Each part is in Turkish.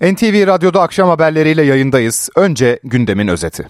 NTV Radyo'da akşam haberleriyle yayındayız. Önce gündemin özeti.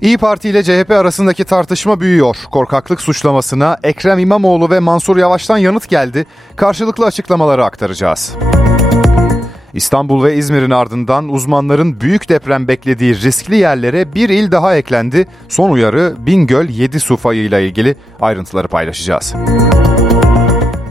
İyi Parti ile CHP arasındaki tartışma büyüyor. Korkaklık suçlamasına Ekrem İmamoğlu ve Mansur Yavaş'tan yanıt geldi. Karşılıklı açıklamaları aktaracağız. İstanbul ve İzmir'in ardından uzmanların büyük deprem beklediği riskli yerlere bir il daha eklendi. Son uyarı Bingöl 7 su fayıyla ilgili ayrıntıları paylaşacağız.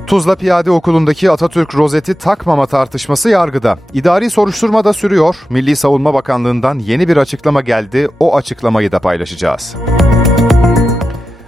Tuzla Piyade Okulu'ndaki Atatürk rozeti takmama tartışması yargıda. İdari soruşturma da sürüyor. Milli Savunma Bakanlığı'ndan yeni bir açıklama geldi. O açıklamayı da paylaşacağız.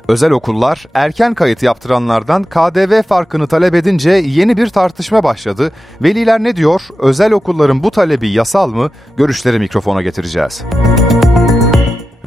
Özel okullar erken kayıt yaptıranlardan KDV farkını talep edince yeni bir tartışma başladı. Veliler ne diyor? Özel okulların bu talebi yasal mı? Görüşleri mikrofona getireceğiz.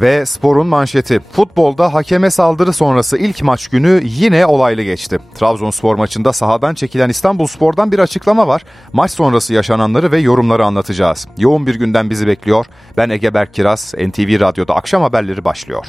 Ve sporun manşeti. Futbolda hakeme saldırı sonrası ilk maç günü yine olaylı geçti. Trabzonspor maçında sahadan çekilen İstanbul Spor'dan bir açıklama var. Maç sonrası yaşananları ve yorumları anlatacağız. Yoğun bir günden bizi bekliyor. Ben Ege Berk Kiraz, NTV Radyo'da akşam haberleri başlıyor.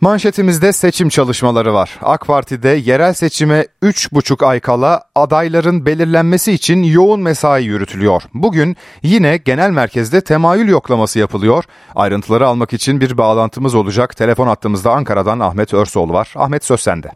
Manşetimizde seçim çalışmaları var. AK Parti'de yerel seçime 3,5 ay kala adayların belirlenmesi için yoğun mesai yürütülüyor. Bugün yine genel merkezde temayül yoklaması yapılıyor. Ayrıntıları almak için bir bağlantımız olacak. Telefon attığımızda Ankara'dan Ahmet Örsoğlu var. Ahmet söz sende.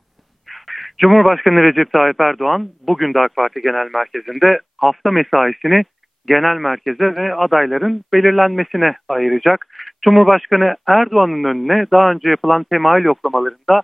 Cumhurbaşkanı Recep Tayyip Erdoğan bugün de AK Parti Genel Merkezi'nde hafta mesaisini genel merkeze ve adayların belirlenmesine ayıracak. Cumhurbaşkanı Erdoğan'ın önüne daha önce yapılan temayül yoklamalarında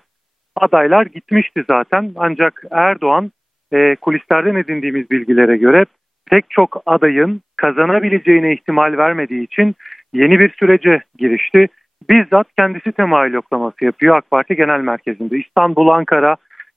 adaylar gitmişti zaten. Ancak Erdoğan e, kulislerden edindiğimiz bilgilere göre pek çok adayın kazanabileceğine ihtimal vermediği için yeni bir sürece girişti. Bizzat kendisi temayül yoklaması yapıyor AK Parti Genel Merkezi'nde. İstanbul, Ankara,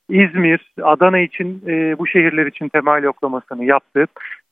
İzmir, Adana için e, bu şehirler için temayül yoklamasını yaptı.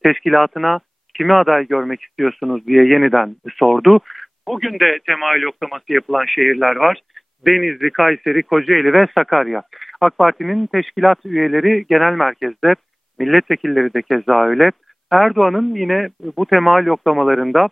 Teşkilatına kimi aday görmek istiyorsunuz diye yeniden sordu. Bugün de temayül yoklaması yapılan şehirler var. Denizli, Kayseri, Kocaeli ve Sakarya. AK Parti'nin teşkilat üyeleri genel merkezde, milletvekilleri de keza öyle. Erdoğan'ın yine bu temayül yoklamalarında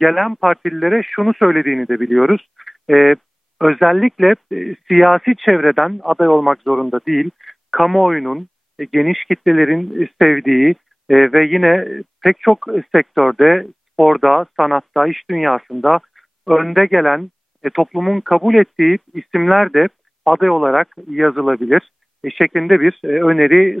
gelen partililere şunu söylediğini de biliyoruz. Ee, özellikle e, siyasi çevreden aday olmak zorunda değil, kamuoyunun, e, geniş kitlelerin sevdiği e, ve yine pek çok sektörde, sporda, sanatta, iş dünyasında önde gelen e, toplumun kabul ettiği isimler de aday olarak yazılabilir e, şeklinde bir e, öneri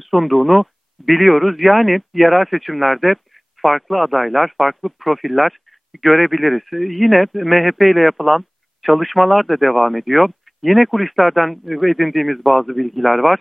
sunduğunu biliyoruz. Yani yerel seçimlerde farklı adaylar, farklı profiller görebiliriz. E, yine MHP ile yapılan çalışmalar da devam ediyor. Yine kulislerden edindiğimiz bazı bilgiler var.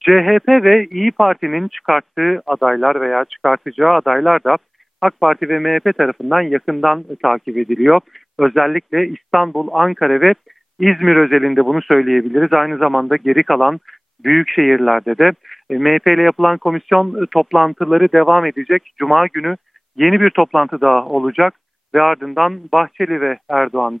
CHP ve İyi Parti'nin çıkarttığı adaylar veya çıkartacağı adaylar da AK Parti ve MHP tarafından yakından takip ediliyor. Özellikle İstanbul, Ankara ve İzmir özelinde bunu söyleyebiliriz. Aynı zamanda geri kalan büyük şehirlerde de e, MHP ile yapılan komisyon toplantıları devam edecek. Cuma günü yeni bir toplantı daha olacak ve ardından Bahçeli ve Erdoğan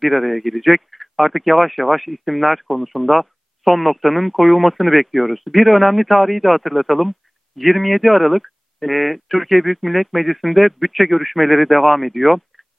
bir araya gelecek. Artık yavaş yavaş isimler konusunda son noktanın koyulmasını bekliyoruz. Bir önemli tarihi de hatırlatalım. 27 Aralık e, Türkiye Büyük Millet Meclisi'nde bütçe görüşmeleri devam ediyor.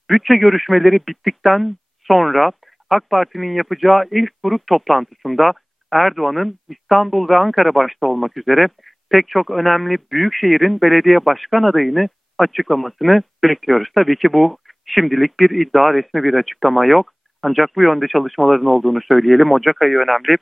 Bütçe görüşmeleri bittikten sonra AK Parti'nin yapacağı ilk grup toplantısında Erdoğan'ın İstanbul ve Ankara başta olmak üzere pek çok önemli büyük şehrin belediye başkan adayını açıklamasını bekliyoruz. Tabii ki bu şimdilik bir iddia resmi bir açıklama yok. Ancak bu yönde çalışmaların olduğunu söyleyelim. Ocak ayı önemli.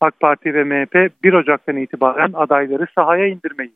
AK Parti ve MHP 1 Ocak'tan itibaren adayları sahaya indirmeyi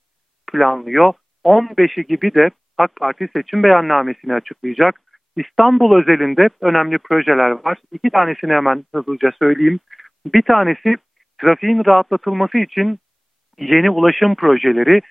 planlıyor. 15'i gibi de AK Parti seçim beyannamesini açıklayacak. İstanbul özelinde önemli projeler var. İki tanesini hemen hızlıca söyleyeyim. Bir tanesi trafiğin rahatlatılması için yeni ulaşım projeleri.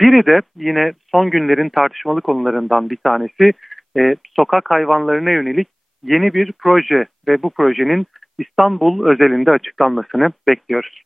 Biri de yine son günlerin tartışmalı konularından bir tanesi e, sokak hayvanlarına yönelik yeni bir proje ve bu projenin İstanbul özelinde açıklanmasını bekliyoruz.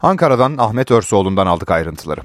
Ankara'dan Ahmet Örsoğlu'ndan aldık ayrıntıları.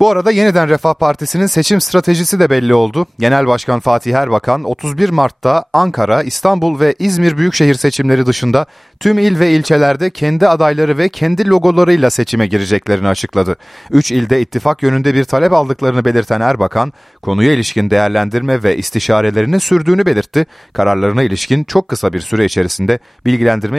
Bu arada yeniden Refah Partisi'nin seçim stratejisi de belli oldu. Genel Başkan Fatih Erbakan 31 Mart'ta Ankara, İstanbul ve İzmir büyükşehir seçimleri dışında tüm il ve ilçelerde kendi adayları ve kendi logolarıyla seçime gireceklerini açıkladı. 3 ilde ittifak yönünde bir talep aldıklarını belirten Erbakan, konuya ilişkin değerlendirme ve istişarelerini sürdüğünü belirtti. Kararlarına ilişkin çok kısa bir süre içerisinde bilgilendirme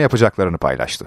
yapacaklarını paylaştı.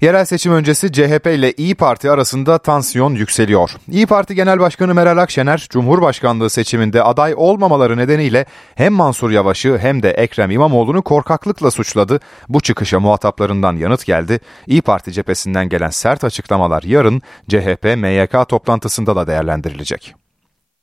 Yerel seçim öncesi CHP ile İyi Parti arasında tansiyon yükseliyor. İyi Parti Genel Başkanı Meral Akşener, Cumhurbaşkanlığı seçiminde aday olmamaları nedeniyle hem Mansur Yavaş'ı hem de Ekrem İmamoğlu'nu korkaklıkla suçladı. Bu çıkışa muhataplarından yanıt geldi. İyi Parti cephesinden gelen sert açıklamalar yarın CHP MYK toplantısında da değerlendirilecek.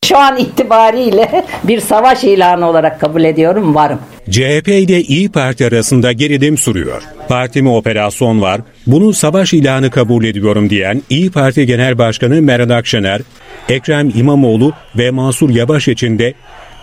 Şu an itibariyle bir savaş ilanı olarak kabul ediyorum varım. CHP ile İyi Parti arasında gerilim sürüyor. Partime operasyon var, bunu savaş ilanı kabul ediyorum diyen İyi Parti Genel Başkanı Meral Akşener, Ekrem İmamoğlu ve Mansur Yavaş için de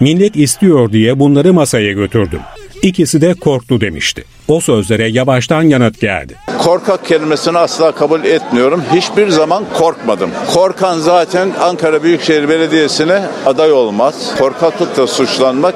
millet istiyor diye bunları masaya götürdüm. İkisi de korktu demişti. O sözlere yavaştan yanıt geldi. Korkak kelimesini asla kabul etmiyorum. Hiçbir zaman korkmadım. Korkan zaten Ankara Büyükşehir Belediyesi'ne aday olmaz. Korkaklıkla suçlanmak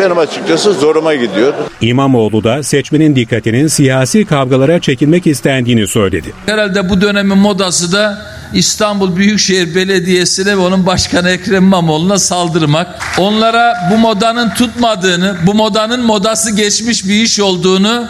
benim açıkçası zoruma gidiyor. İmamoğlu da seçmenin dikkatinin siyasi kavgalara çekilmek istendiğini söyledi. Herhalde bu dönemin modası da İstanbul Büyükşehir Belediyesi'ne ve onun başkanı Ekrem İmamoğlu'na saldırmak. Onlara bu modanın tutmadığını, bu modanın modası geçmiş bir iş olduğunu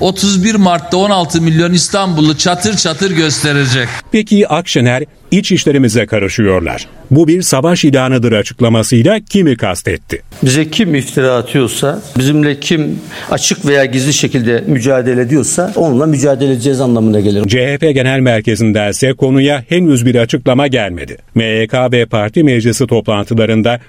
31 Mart'ta 16 milyon İstanbullu çatır çatır gösterecek. Peki Akşener iç işlerimize karışıyorlar. Bu bir savaş ilanıdır açıklamasıyla kimi kastetti? Bize kim iftira atıyorsa, bizimle kim açık veya gizli şekilde mücadele ediyorsa onunla mücadele edeceğiz anlamına gelir. CHP Genel Merkezi'nde ise konuya henüz bir açıklama gelmedi. MYK ve parti meclisi toplantılarında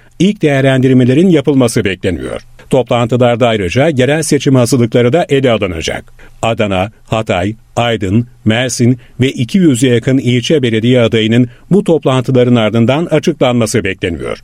ilk değerlendirmelerin yapılması bekleniyor. Toplantılarda ayrıca yerel seçim hazırlıkları da ele alınacak. Adana, Hatay, Aydın, Mersin ve 200'e yakın ilçe belediye adayının bu toplantıların ardından açıklanması bekleniyor.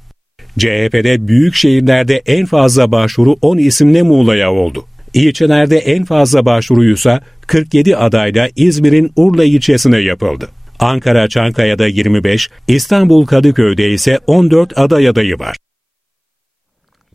CHP'de büyük şehirlerde en fazla başvuru 10 isimle Muğla'ya oldu. İlçelerde en fazla başvuruysa 47 adayla İzmir'in Urla ilçesine yapıldı. Ankara Çankaya'da 25, İstanbul Kadıköy'de ise 14 aday adayı var.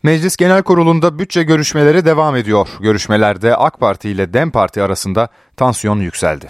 Meclis Genel Kurulu'nda bütçe görüşmeleri devam ediyor. Görüşmelerde AK Parti ile DEM Parti arasında tansiyon yükseldi.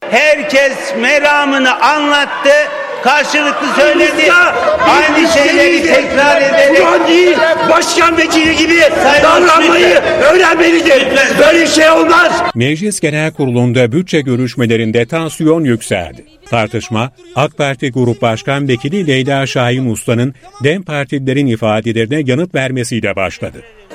Herkes meramını anlattı, karşılıklı söyledi. Aynı şeyleri tekrar edelim. Şu an değil, başkan vekili gibi davranmayı öğrenmelidir. Böyle şey olmaz. Meclis Genel Kurulu'nda bütçe görüşmelerinde tansiyon yükseldi. Tartışma, AK Parti Grup Başkan Vekili Leyla Şahin Usta'nın DEM Partililerin ifadelerine yanıt vermesiyle başladı.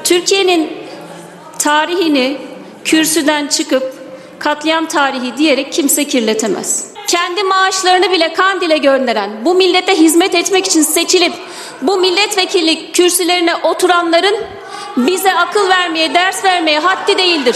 Türkiye'nin tarihini kürsüden çıkıp katliam tarihi diyerek kimse kirletemez. Kendi maaşlarını bile Kandil'e gönderen, bu millete hizmet etmek için seçilip bu milletvekillik kürsülerine oturanların bize akıl vermeye, ders vermeye haddi değildir.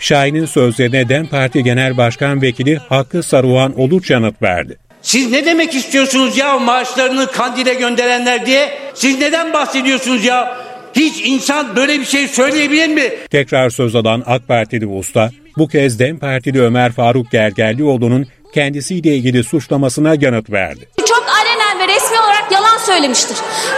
Şahin'in sözlerine DEM Parti Genel Başkan Vekili Hakkı Saruhan Oluç yanıt verdi. Siz ne demek istiyorsunuz ya maaşlarını Kandil'e gönderenler diye? Siz neden bahsediyorsunuz ya? Hiç insan böyle bir şey söyleyebilir mi? Tekrar söz alan AK Partili usta bu kez DEM Partili Ömer Faruk Gergerlioğlu'nun kendisiyle ilgili suçlamasına yanıt verdi. Çok alenen ve resmi olarak yalan söylemiştir.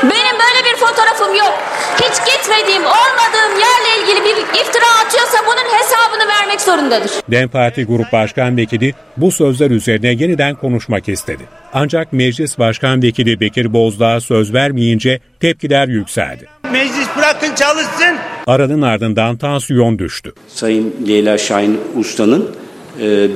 Benim böyle bir fotoğrafım yok. Hiç gitmediğim, olmadığım yerle ilgili bir iftira atıyorsa bunun hesabını vermek zorundadır. DEM Parti Grup Başkan Vekili bu sözler üzerine yeniden konuşmak istedi. Ancak Meclis Başkan Vekili Bekir Bozdağ söz vermeyince tepkiler yükseldi. Meclis bırakın çalışsın. Aranın ardından tansiyon düştü. Sayın Leyla Şahin Usta'nın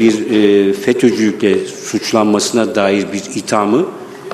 bir e, FETÖ'cülükle suçlanmasına dair bir ithamı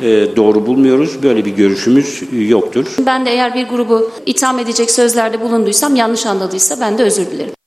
e, doğru bulmuyoruz. Böyle bir görüşümüz yoktur. Ben de eğer bir grubu itham edecek sözlerde bulunduysam, yanlış anladıysa ben de özür dilerim.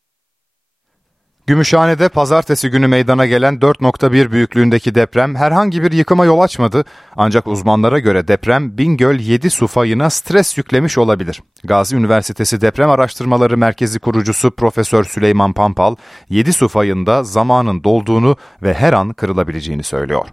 Gümüşhane'de pazartesi günü meydana gelen 4.1 büyüklüğündeki deprem herhangi bir yıkıma yol açmadı. Ancak uzmanlara göre deprem Bingöl 7 su fayına stres yüklemiş olabilir. Gazi Üniversitesi Deprem Araştırmaları Merkezi kurucusu Profesör Süleyman Pampal, 7 su fayında zamanın dolduğunu ve her an kırılabileceğini söylüyor.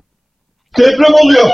Deprem oluyor.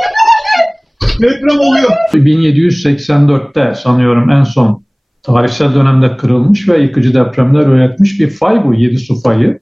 Deprem oluyor. 1784'te sanıyorum en son tarihsel dönemde kırılmış ve yıkıcı depremler üretmiş bir fay bu 7 su fayı.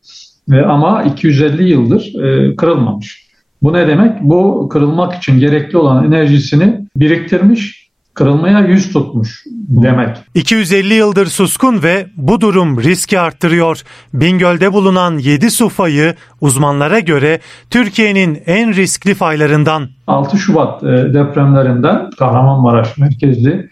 E, ama 250 yıldır e, kırılmamış. Bu ne demek? Bu kırılmak için gerekli olan enerjisini biriktirmiş, kırılmaya yüz tutmuş demek. 250 yıldır suskun ve bu durum riski arttırıyor. Bingöl'de bulunan 7 su fayı uzmanlara göre Türkiye'nin en riskli faylarından. 6 Şubat e, depremlerinden Kahramanmaraş merkezli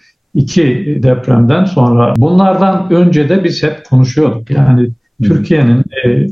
iki depremden sonra bunlardan önce de biz hep konuşuyorduk. Yani Türkiye'nin e,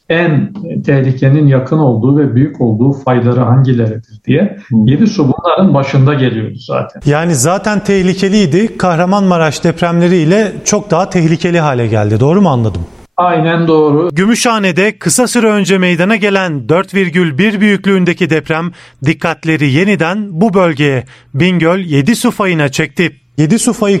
en tehlikenin yakın olduğu ve büyük olduğu fayları hangileridir diye. Yedi su bunların başında geliyordu zaten. Yani zaten tehlikeliydi. Kahramanmaraş depremleriyle çok daha tehlikeli hale geldi. Doğru mu anladım? Aynen doğru. Gümüşhane'de kısa süre önce meydana gelen 4,1 büyüklüğündeki deprem dikkatleri yeniden bu bölgeye Bingöl 7 su fayına çekti. 7 su fayı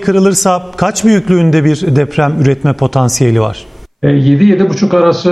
kırılırsa kaç büyüklüğünde bir deprem üretme potansiyeli var? 7-7,5 e, arası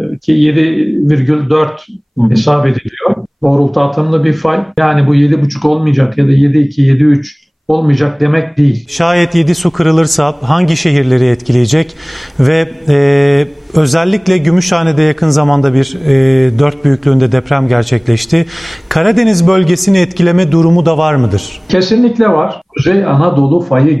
e, ki 7,4 hesap ediliyor. Doğrultu atımlı bir fay. Yani bu 7,5 olmayacak ya da 7,2, 7,3 olmayacak demek değil. Şayet 7 su kırılırsa hangi şehirleri etkileyecek ve e, özellikle Gümüşhane'de yakın zamanda bir e, 4 büyüklüğünde deprem gerçekleşti. Karadeniz bölgesini etkileme durumu da var mıdır? Kesinlikle var. Kuzey Anadolu fayı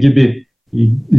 gibi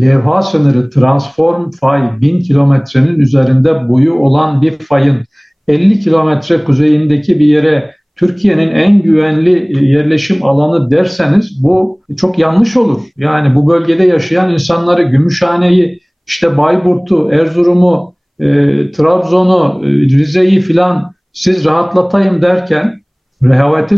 levha sınırı transform fay 1000 kilometrenin üzerinde boyu olan bir fayın 50 kilometre kuzeyindeki bir yere Türkiye'nin en güvenli yerleşim alanı derseniz bu çok yanlış olur. Yani bu bölgede yaşayan insanları Gümüşhane'yi, işte Bayburt'u, Erzurum'u, e, Trabzon'u, e, Rize'yi filan siz rahatlatayım derken rehavete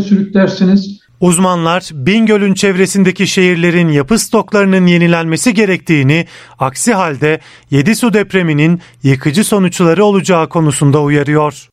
sürüklersiniz. Uzmanlar Bingöl'ün çevresindeki şehirlerin yapı stoklarının yenilenmesi gerektiğini, aksi halde 7 su depreminin yıkıcı sonuçları olacağı konusunda uyarıyor.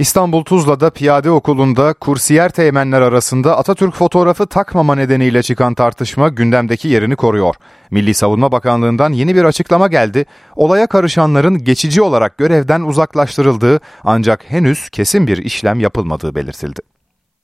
İstanbul Tuzla'da piyade okulunda kursiyer teğmenler arasında Atatürk fotoğrafı takmama nedeniyle çıkan tartışma gündemdeki yerini koruyor. Milli Savunma Bakanlığı'ndan yeni bir açıklama geldi. Olaya karışanların geçici olarak görevden uzaklaştırıldığı ancak henüz kesin bir işlem yapılmadığı belirtildi.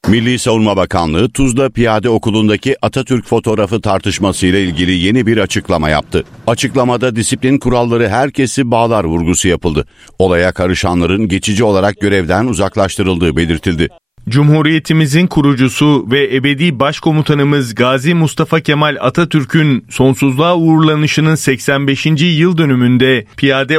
Milli Savunma Bakanlığı Tuzla Piyade Okulu'ndaki Atatürk fotoğrafı tartışmasıyla ilgili yeni bir açıklama yaptı. Açıklamada disiplin kuralları herkesi bağlar vurgusu yapıldı. Olaya karışanların geçici olarak görevden uzaklaştırıldığı belirtildi. Cumhuriyetimizin kurucusu ve ebedi başkomutanımız Gazi Mustafa Kemal Atatürk'ün sonsuzluğa uğurlanışının 85. yıl dönümünde piyade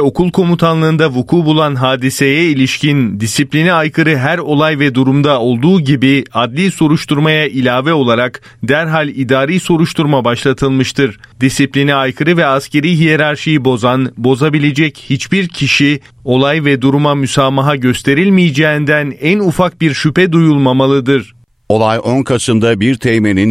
okul komutanlığında vuku bulan hadiseye ilişkin disipline aykırı her olay ve durumda olduğu gibi adli soruşturmaya ilave olarak derhal idari soruşturma başlatılmıştır. Disipline aykırı ve askeri hiyerarşiyi bozan, bozabilecek hiçbir kişi olay ve duruma müsamaha gösterilmeyeceğinden en ufak bir şüphe duyulmamalıdır. Olay 10 Kasım'da bir teğmenin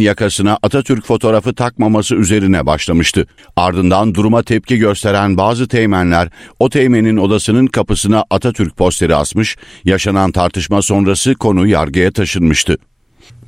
yakasına Atatürk fotoğrafı takmaması üzerine başlamıştı. Ardından duruma tepki gösteren bazı teğmenler o teğmenin odasının kapısına Atatürk posteri asmış, yaşanan tartışma sonrası konu yargıya taşınmıştı.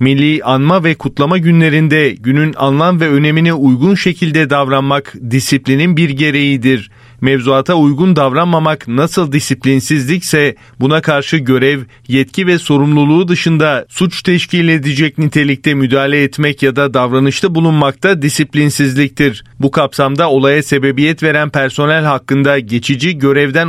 Milli anma ve kutlama günlerinde günün anlam ve önemine uygun şekilde davranmak disiplinin bir gereğidir mevzuata uygun davranmamak nasıl disiplinsizlikse buna karşı görev, yetki ve sorumluluğu dışında suç teşkil edecek nitelikte müdahale etmek ya da davranışta bulunmak da disiplinsizliktir. Bu kapsamda olaya sebebiyet veren personel hakkında geçici görevden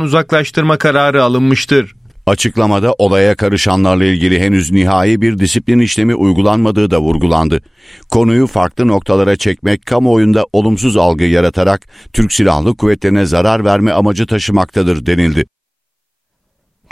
uzaklaştırma kararı alınmıştır. Açıklamada olaya karışanlarla ilgili henüz nihai bir disiplin işlemi uygulanmadığı da vurgulandı. Konuyu farklı noktalara çekmek kamuoyunda olumsuz algı yaratarak Türk Silahlı Kuvvetlerine zarar verme amacı taşımaktadır denildi.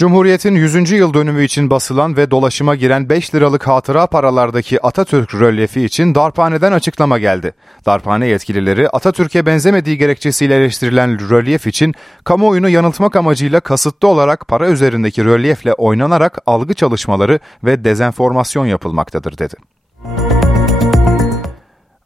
Cumhuriyet'in 100. yıl dönümü için basılan ve dolaşıma giren 5 liralık hatıra paralardaki Atatürk rölyefi için darphaneden açıklama geldi. Darphane yetkilileri Atatürk'e benzemediği gerekçesiyle eleştirilen rölyef için kamuoyunu yanıltmak amacıyla kasıtlı olarak para üzerindeki rölyefle oynanarak algı çalışmaları ve dezenformasyon yapılmaktadır dedi.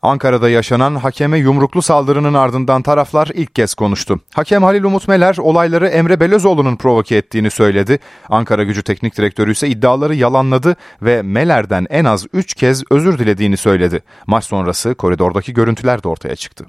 Ankara'da yaşanan hakeme yumruklu saldırının ardından taraflar ilk kez konuştu. Hakem Halil Umut Meler olayları Emre Belözoğlu'nun provoke ettiğini söyledi. Ankara Gücü Teknik Direktörü ise iddiaları yalanladı ve Meler'den en az 3 kez özür dilediğini söyledi. Maç sonrası koridordaki görüntüler de ortaya çıktı.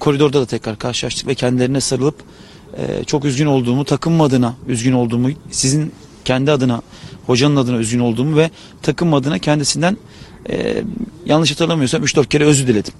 Koridorda da tekrar karşılaştık ve kendilerine sarılıp e, çok üzgün olduğumu, takım adına üzgün olduğumu, sizin kendi adına, hocanın adına üzgün olduğumu ve takım adına kendisinden e, yanlış hatırlamıyorsam 3-4 kere özür diledim.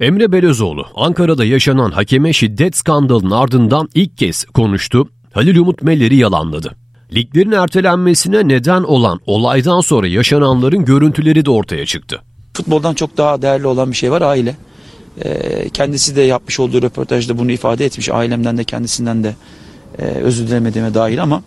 Emre Belözoğlu Ankara'da yaşanan hakeme şiddet skandalının ardından ilk kez konuştu. Halil Umut Meller'i yalanladı. Liglerin ertelenmesine neden olan olaydan sonra yaşananların görüntüleri de ortaya çıktı. Futboldan çok daha değerli olan bir şey var aile. Ee, kendisi de yapmış olduğu röportajda bunu ifade etmiş. Ailemden de kendisinden de e, özür dilemediğime dair ama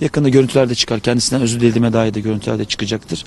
yakında görüntüler de çıkar. Kendisinden özür dilediğime dair de görüntüler de çıkacaktır.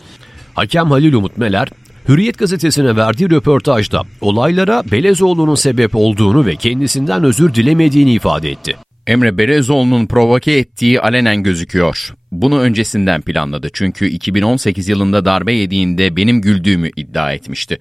Hakem Halil Umut Meler, Hürriyet gazetesine verdiği röportajda olaylara Belezoğlu'nun sebep olduğunu ve kendisinden özür dilemediğini ifade etti. Emre Belezoğlu'nun provoke ettiği alenen gözüküyor. Bunu öncesinden planladı çünkü 2018 yılında darbe yediğinde benim güldüğümü iddia etmişti.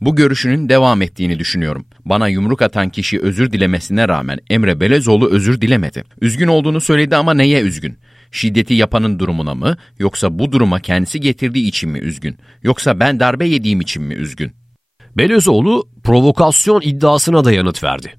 Bu görüşünün devam ettiğini düşünüyorum. Bana yumruk atan kişi özür dilemesine rağmen Emre Belezoğlu özür dilemedi. Üzgün olduğunu söyledi ama neye üzgün? Şiddeti yapanın durumuna mı yoksa bu duruma kendisi getirdiği için mi üzgün? Yoksa ben darbe yediğim için mi üzgün? Belezoğlu provokasyon iddiasına da yanıt verdi.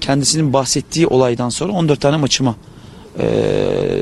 Kendisinin bahsettiği olaydan sonra 14 tane maçıma e,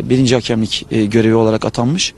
birinci hakemlik e, görevi olarak atanmış.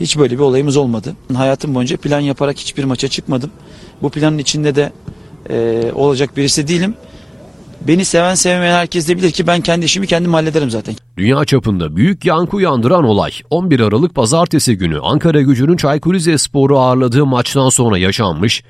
Hiç böyle bir olayımız olmadı. Hayatım boyunca plan yaparak hiçbir maça çıkmadım. Bu planın içinde de e, olacak birisi değilim. Beni seven sevmeyen herkes de bilir ki ben kendi işimi kendim hallederim zaten. Dünya çapında büyük yankı uyandıran olay 11 Aralık pazartesi günü Ankara gücünün Çaykur Rizespor'u ağırladığı maçtan sonra yaşanmış.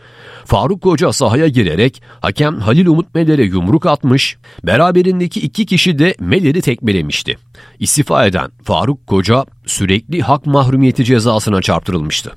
Faruk Koca sahaya girerek hakem Halil Umut Meler'e yumruk atmış, beraberindeki iki kişi de Meler'i tekmelemişti. İstifa eden Faruk Koca sürekli hak mahrumiyeti cezasına çarptırılmıştı.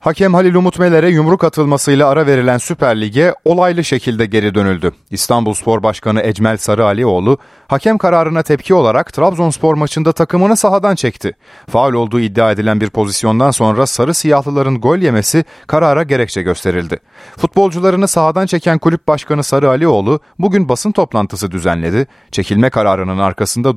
Hakem Halil Umut Meler'e yumruk atılmasıyla ara verilen Süper Lig'e olaylı şekilde geri dönüldü. İstanbulspor Başkanı Ecmel Sarıalioğlu hakem kararına tepki olarak Trabzonspor maçında takımını sahadan çekti. Faul olduğu iddia edilen bir pozisyondan sonra sarı siyahlıların gol yemesi karara gerekçe gösterildi. Futbolcularını sahadan çeken kulüp başkanı Sarıalioğlu bugün basın toplantısı düzenledi. Çekilme kararının arkasında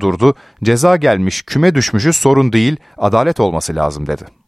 durdu. Ceza gelmiş, küme düşmüşüz sorun değil, adalet olması lazım dedi.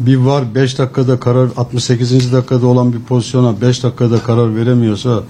Bir var 5 dakikada karar 68. dakikada olan bir pozisyona 5 dakikada karar veremiyorsa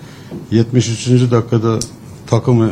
73. dakikada takımı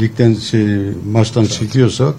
ligden şey, maçtan çekiyorsak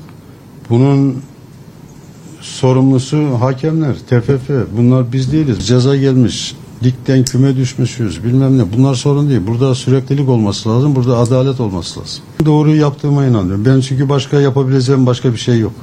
bunun sorumlusu hakemler, TFF. Bunlar biz değiliz. Ceza gelmiş. Ligden küme düşmüşüz. Bilmem ne. Bunlar sorun değil. Burada süreklilik olması lazım. Burada adalet olması lazım. Doğru yaptığıma inanıyorum. Ben çünkü başka yapabileceğim başka bir şey yok.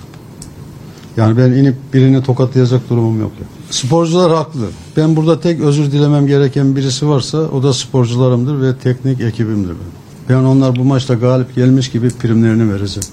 Yani ben inip birini tokatlayacak durumum yok. Ya. Sporcular haklı. Ben burada tek özür dilemem gereken birisi varsa o da sporcularımdır ve teknik ekibimdir. Ben, ben onlar bu maçta galip gelmiş gibi primlerini vereceğim.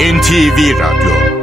NTV Radyo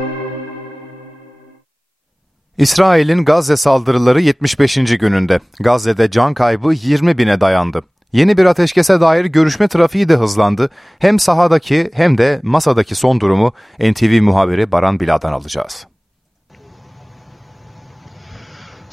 İsrail'in Gazze saldırıları 75. gününde. Gazze'de can kaybı 20 bine dayandı. Yeni bir ateşkese dair görüşme trafiği de hızlandı. Hem sahadaki hem de masadaki son durumu NTV muhabiri Baran Bila'dan alacağız.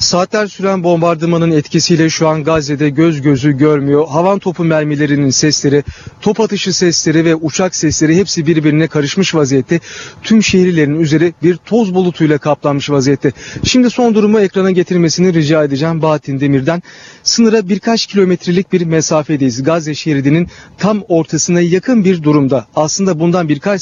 Saatler süren bombardımanın etkisiyle şu an Gazze'de göz gözü görmüyor. Havan topu mermilerinin sesleri, top atışı sesleri ve uçak sesleri hepsi birbirine karışmış vaziyette. Tüm şehirlerin üzeri bir toz bulutuyla kaplanmış vaziyette. Şimdi son durumu ekrana getirmesini rica edeceğim Bahattin Demir'den. Sınıra birkaç kilometrelik bir mesafedeyiz. Gazze şeridinin tam ortasına yakın bir durumda. Aslında bundan birkaç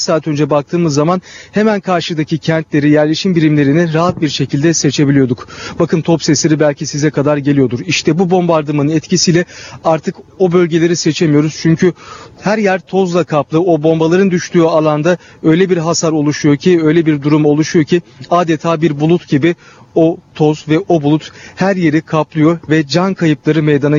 saat önce baktığımız zaman hemen karşıdaki kentleri, yerleşim birimlerini rahat bir şekilde seçebiliyorduk. Bakın top sesleri belki size kadar geliyordur. İşte bu bombardımanın etkisiyle artık o bölgeleri seçemiyoruz. Çünkü her yer tozla kaplı. O bombaların düştüğü alanda öyle bir hasar oluşuyor ki, öyle bir durum oluşuyor ki adeta bir bulut gibi o toz ve o bulut her yeri kaplıyor ve can kayıpları meydana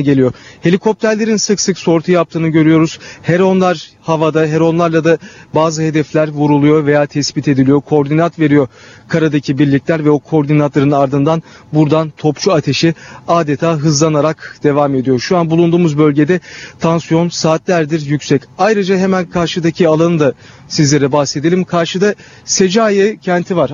geliyor. Helikopterlerin sık sık sortu yaptığını görüyoruz. Heronlar havada, heronlarla da bazı hedefler vuruluyor veya tespit ediliyor. Koordinat veriyor karadaki birlikler ve o koordinatların ardından buradan topçu ateşi adeta hızlanarak devam ediyor. Şu an bulunduğumuz bölgede tansiyon saatlerdir yüksek. Ayrıca hemen karşıdaki alanı da sizlere bahsedelim. Karşıda Secai kenti var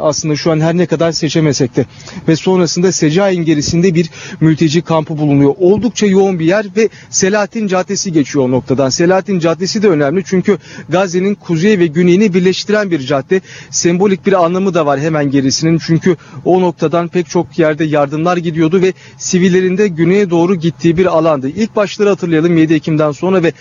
aslında şu an her ne kadar seçemesek de. Ve sonrasında Secai'nin gerisinde bir mülteci kampı bulunuyor. Oldukça yoğun bir yer ve Selahattin Caddesi geçiyor o noktadan. Selahattin Caddesi de önemli çünkü Gazze'nin kuzey ve güneyini birleştiren bir cadde. Sembolik bir anlamı da var hemen gerisinin çünkü o noktadan pek çok yerde yardım yardımlar gidiyordu ve sivillerin de güneye doğru gittiği bir alandı. İlk başları hatırlayalım 7 Ekim'den sonra ve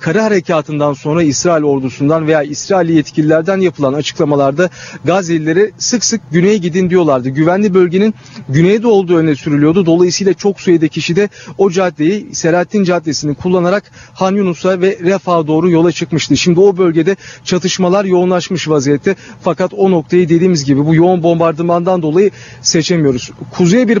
kara harekatından sonra İsrail ordusundan veya İsrail yetkililerden yapılan açıklamalarda Gazze'lilere sık sık güneye gidin diyorlardı. Güvenli bölgenin güneyde olduğu öne sürülüyordu. Dolayısıyla çok sayıda kişi de o caddeyi Selahattin Caddesi'ni kullanarak Han Yunus'a ve Refah'a doğru yola çıkmıştı. Şimdi o bölgede çatışmalar yoğunlaşmış vaziyette. Fakat o noktayı dediğimiz gibi bu yoğun bombardımandan dolayı seçemiyoruz. Kuzeye bir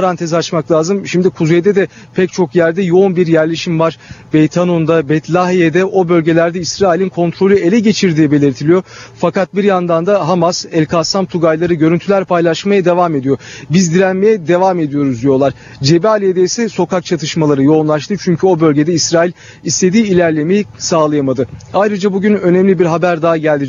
parantez açmak lazım. Şimdi kuzeyde de pek çok yerde yoğun bir yerleşim var. Beytanon'da, Betlahiye'de o bölgelerde İsrail'in kontrolü ele geçirdiği belirtiliyor. Fakat bir yandan da Hamas, El Kassam Tugayları görüntüler paylaşmaya devam ediyor. Biz direnmeye devam ediyoruz diyorlar. Cebaliye'de ise sokak çatışmaları yoğunlaştı. Çünkü o bölgede İsrail istediği ilerlemeyi sağlayamadı. Ayrıca bugün önemli bir haber daha geldi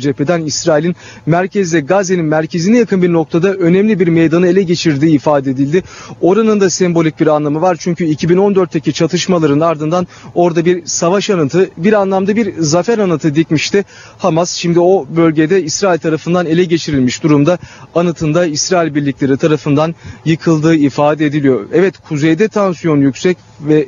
cepheden. İsrail'in merkezde Gazze'nin merkezine yakın bir noktada önemli bir meydanı ele geçirdiği ifade edildi. Oranın da sembolik bir anlamı var. Çünkü 2014'teki çatışmaların ardından orada bir savaş anıtı, bir anlamda bir zafer anıtı dikmişti. Hamas şimdi o bölgede İsrail tarafından ele geçirilmiş durumda. Anıtında İsrail birlikleri tarafından yıkıldığı ifade ediliyor. Evet kuzeyde tansiyon yüksek ve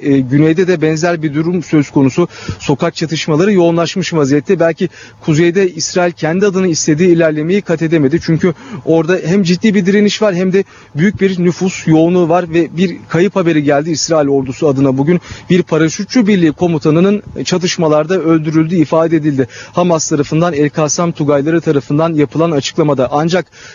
e, güneyde de benzer bir durum söz konusu. Sokak çatışmaları yoğunlaşmış vaziyette. Belki kuzeyde İsrail kendi adını istediği ilerlemeyi kat edemedi. Çünkü orada hem ciddi bir direniş var hem de büyük bir nüfus yoğunluğu var ve bir kayıp haberi geldi İsrail ordusu adına bugün. Bir paraşütçü birliği komutanının çatışmalarda öldürüldüğü ifade edildi. Hamas tarafından El Kassam Tugayları tarafından yapılan açıklamada. Ancak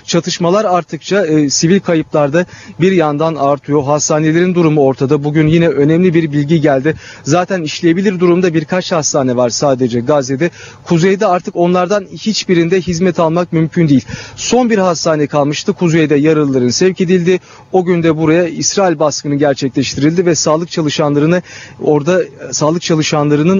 çatışmalar arttıkça e, sivil kayıplarda bir yandan artıyor. Hastanelerin durumu ortada. Bugün yine önemli bir bilgi geldi. Zaten işleyebilir durumda birkaç hastane var sadece Gazze'de. Kuzeyde artık onlardan hiçbirinde hizmet almak mümkün değil. Son bir hastane kalmıştı. Kuzeyde yaralıların sevk edildi. O gün de buraya İsrail baskını gerçekleştirildi ve sağlık çalışanlarını orada sağlık çalışanlarının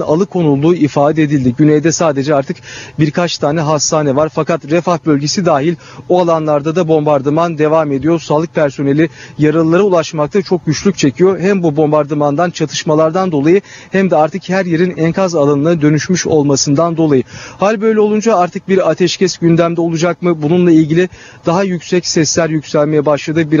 alıkonulduğu ifade edildi. Güneyde sadece artık birkaç tane hastane var. Fakat refah bölgesi dahil o alanlarda da bombardıman devam ediyor. Sağlık personeli yaralılara ulaşmakta çok güçlük çekiyor. Hem bu bombardımandan, çatışmalardan dolayı hem de artık her yerin enkaz alanına dönüşmüş olmasından dolayı. Hal böyle olunca artık bir ateşkes gündemde olacak mı? Bununla ilgili daha yüksek sesler yükselmeye başladı. Bir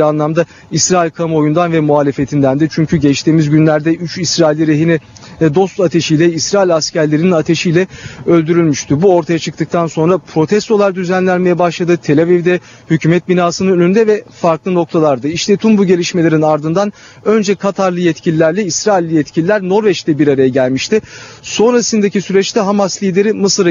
anlamda İsrail kamuoyundan ve muhalefetinden de. Çünkü geçtiğimiz günlerde 3 İsrailli rehine e, dost ateşiyle, İsrail askerlerinin ateşiyle öldürülmüştü. Bu ortaya çıktıktan sonra protestolar düzenlenmeye başladı. Tel Aviv'de hükümet binasının önünde ve farklı noktalarda. İşte tüm bu gelişmelerin ardından önce Katarlı yetkililerle İsrailli yetkililer Norveç'te bir araya gelmişti. Sonrasındaki süreçte Hamas lideri Mısır'a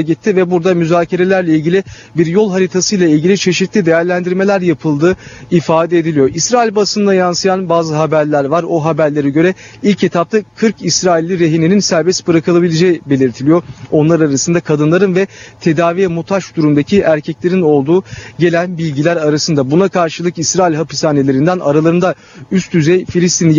gitti ve burada müzakerelerle ilgili bir yol haritası ile ilgili çeşitli değerlendirmeler yapıldığı ifade ediliyor. İsrail basınına yansıyan bazı haberler var. O haberlere göre ilk etapta 40 İsrailli rehinenin serbest bırakılabileceği belirtiliyor. Onlar arasında kadınların ve tedaviye muhtaç durumdaki erkeklerin olduğu gelen bilgiler arasında. Buna karşılık İsrail hapishanelerinden aralarında üst düzey Filistinli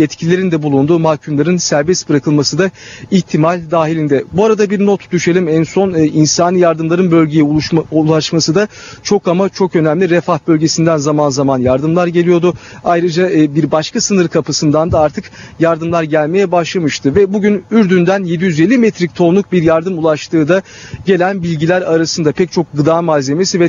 yetkililerin de bulunduğu mahkumların serbest bırakılması da ihtimal dahilinde. Bu arada bir not düşelim. En son e, insani yardımların bölgeye ulaşma, ulaşması da çok ama çok önemli. Refah bölgesinden zaman zaman yardımlar geliyordu. Ayrıca e, bir başka sınır kapısından da artık yardımlar gelmeye başlamıştı ve bugün Ürdün'den 750 metrik tonluk bir yardım ulaştığı da gelen bilgiler arasında pek çok gıda malzemesi ve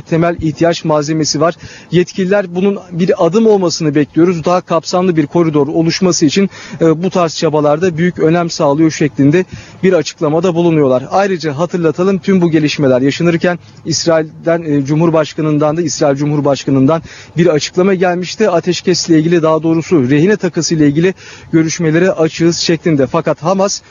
temel ihtiyaç malzemesi var. Yetkililer bunun bir adım olmasını bekliyoruz. Daha kapsamlı bir koridor oluşması için e, bu tarz çabalarda büyük önem sağlıyor şeklinde bir açıklamada bulunuyorlar. Ayrıca hatırlatalım tüm bu gelişmeler yaşanırken İsrail'den e, Cumhurbaşkanı'ndan da İsrail Cumhurbaşkanı'ndan bir açıklama gelmişti. Ateşkesle ilgili daha doğrusu rehine takası ile ilgili görüşmelere açığız şeklinde. Fakat Hamas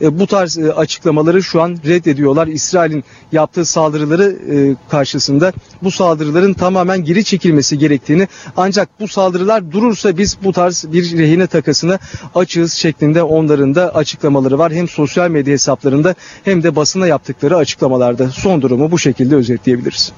e, bu tarz e, açıklamaları şu an reddediyorlar. İsrail'in yaptığı saldırıları e, karşısında bu saldırıların tamamen geri çekilmesi gerektiğini ancak bu saldırılar durursa biz bu tarz bir rehine takasına açığız şeklinde onların da açıklamaları var. Hem sosyal medya hesaplarında hem de basına yaptıkları açıklamalarda son durumu bu şekilde özetleyebiliriz.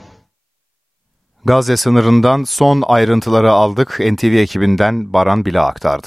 Gazze sınırından son ayrıntıları aldık. NTV ekibinden Baran Bila aktardı.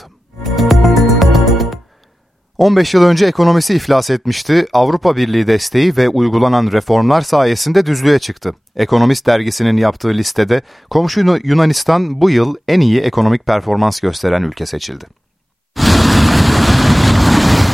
15 yıl önce ekonomisi iflas etmişti. Avrupa Birliği desteği ve uygulanan reformlar sayesinde düzlüğe çıktı. Ekonomist dergisinin yaptığı listede komşu Yunanistan bu yıl en iyi ekonomik performans gösteren ülke seçildi.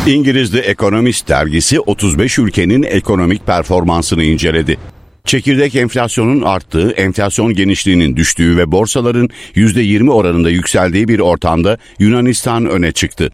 İngiliz'de Economist dergisi 35 ülkenin ekonomik performansını inceledi. Çekirdek enflasyonun arttığı, enflasyon genişliğinin düştüğü ve borsaların %20 oranında yükseldiği bir ortamda Yunanistan öne çıktı.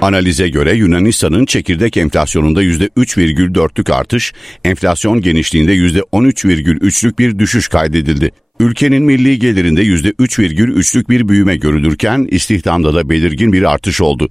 Analize göre Yunanistan'ın çekirdek enflasyonunda %3,4'lük artış, enflasyon genişliğinde %13,3'lük bir düşüş kaydedildi. Ülkenin milli gelirinde %3,3'lük bir büyüme görülürken istihdamda da belirgin bir artış oldu.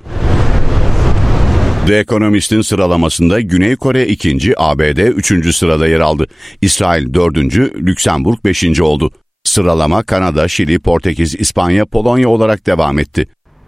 The Economist'in sıralamasında Güney Kore 2. ABD 3. sırada yer aldı. İsrail 4. Lüksemburg 5. oldu. Sıralama Kanada, Şili, Portekiz, İspanya, Polonya olarak devam etti.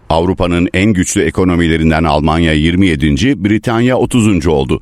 Avrupa'nın en güçlü ekonomilerinden Almanya 27. Britanya 30. oldu.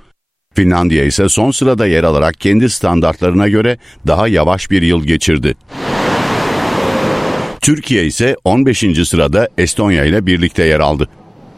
Finlandiya ise son sırada yer alarak kendi standartlarına göre daha yavaş bir yıl geçirdi. Türkiye ise 15. sırada Estonya ile birlikte yer aldı.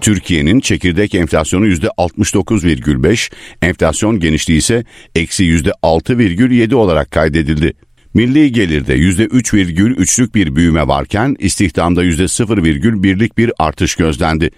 Türkiye'nin çekirdek enflasyonu %69,5, enflasyon genişliği ise eksi %6,7 olarak kaydedildi. Milli gelirde %3,3'lük bir büyüme varken istihdamda %0,1'lik bir artış gözlendi.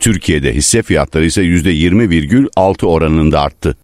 Türkiye'de hisse fiyatları ise %20,6 oranında arttı.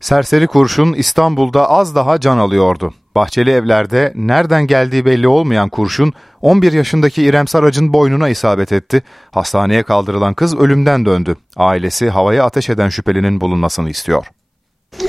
Serseri kurşun İstanbul'da az daha can alıyordu. Bahçeli evlerde nereden geldiği belli olmayan kurşun 11 yaşındaki İrem Sarac'ın boynuna isabet etti. Hastaneye kaldırılan kız ölümden döndü. Ailesi havaya ateş eden şüphelinin bulunmasını istiyor.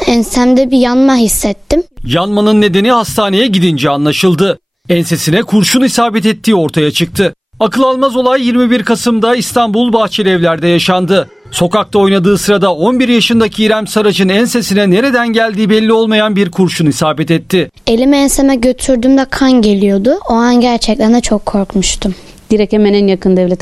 Ensemde bir yanma hissettim. Yanmanın nedeni hastaneye gidince anlaşıldı. Ensesine kurşun isabet ettiği ortaya çıktı. Akıl almaz olay 21 Kasım'da İstanbul Bahçelievler'de yaşandı. Sokakta oynadığı sırada 11 yaşındaki İrem Saraç'ın ensesine nereden geldiği belli olmayan bir kurşun isabet etti. Elimi enseme götürdüğümde kan geliyordu. O an gerçekten de çok korkmuştum. Direkt hemen en yakın devlet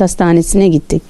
hastanesine gittik.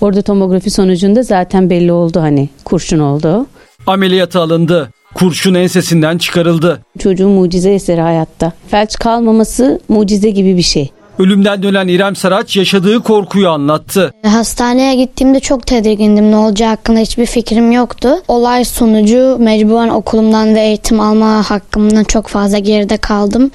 Orada tomografi sonucunda zaten belli oldu hani kurşun oldu. Ameliyata alındı. Kurşun ensesinden çıkarıldı. Çocuğun mucize eseri hayatta. Felç kalmaması mucize gibi bir şey. Ölümden dönen İrem Saraç yaşadığı korkuyu anlattı. Hastaneye gittiğimde çok tedirgindim. Ne olacağı hakkında hiçbir fikrim yoktu. Olay sonucu mecburen okulumdan ve eğitim alma hakkımdan çok fazla geride kaldım.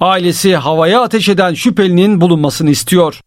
Ailesi havaya ateş eden şüphelinin bulunmasını istiyor.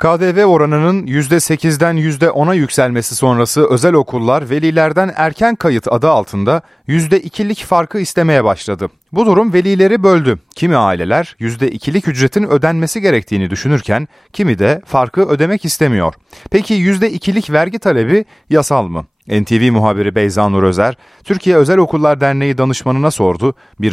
KDV oranının %8'den %10'a yükselmesi sonrası özel okullar velilerden erken kayıt adı altında %2'lik farkı istemeye başladı. Bu durum velileri böldü. Kimi aileler %2'lik ücretin ödenmesi gerektiğini düşünürken kimi de farkı ödemek istemiyor. Peki %2'lik vergi talebi yasal mı? NTV muhabiri Beyza Nur Özer, Türkiye Özel Okullar Derneği danışmanına sordu, bir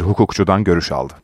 hukukçudan görüş aldı.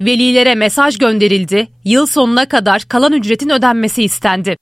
Velilere mesaj gönderildi, yıl sonuna kadar kalan ücretin ödenmesi istendi.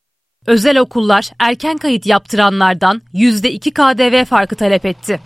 Özel okullar erken kayıt yaptıranlardan %2 KDV farkı talep etti.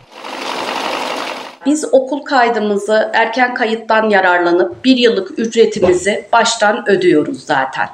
Biz okul kaydımızı erken kayıttan yararlanıp bir yıllık ücretimizi baştan ödüyoruz zaten.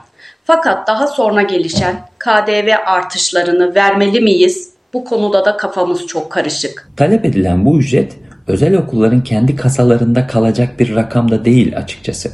Fakat daha sonra gelişen KDV artışlarını vermeli miyiz? Bu konuda da kafamız çok karışık. Talep edilen bu ücret özel okulların kendi kasalarında kalacak bir rakam da değil açıkçası.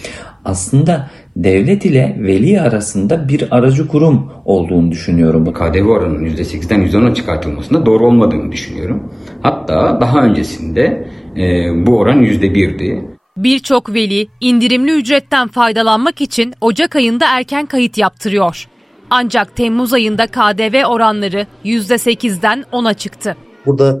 Aslında devlet ile veli arasında bir aracı kurum olduğunu düşünüyorum. KDV oranının %8'den %10'a çıkartılmasında doğru olmadığını düşünüyorum. Hatta daha öncesinde e, bu oran %1'di. Birçok veli indirimli ücretten faydalanmak için Ocak ayında erken kayıt yaptırıyor. Ancak Temmuz ayında KDV oranları %8'den 10'a çıktı. Burada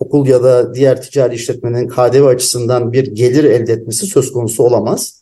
okul ya da diğer ticari işletmenin KDV açısından bir gelir elde etmesi söz konusu olamaz.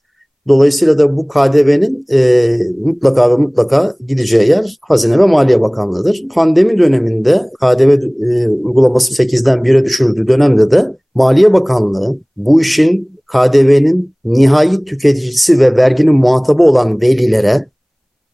Dolayısıyla da bu KDV'nin e, mutlaka ve mutlaka gideceği yer Hazine ve Maliye Bakanlığı'dır. Pandemi döneminde KDV e, uygulaması 8'den 1'e düşürüldüğü dönemde de Maliye Bakanlığı bu işin KDV'nin nihai tüketicisi ve verginin muhatabı olan velilere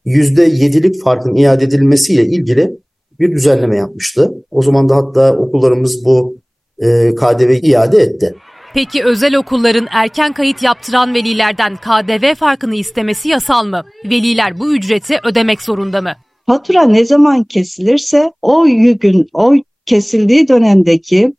%7'lik farkın iade edilmesiyle ilgili bir düzenleme yapmıştı. O zaman da hatta okullarımız bu e, KDV iade etti. Peki özel okulların erken kayıt yaptıran velilerden KDV farkını istemesi yasal mı? Veliler bu ücreti ödemek zorunda mı? Fatura ne zaman kesilirse o gün o kesildiği dönemdeki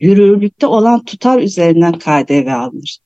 yürürlükte olan tutar üzerinden KDV alınır.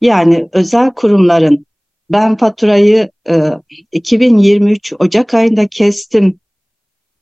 Yani özel kurumların ben faturayı e, 2023 Ocak ayında kestim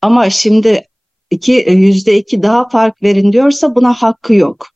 ama şimdi iki, yüzde iki daha fark verin diyorsa buna hakkı yok.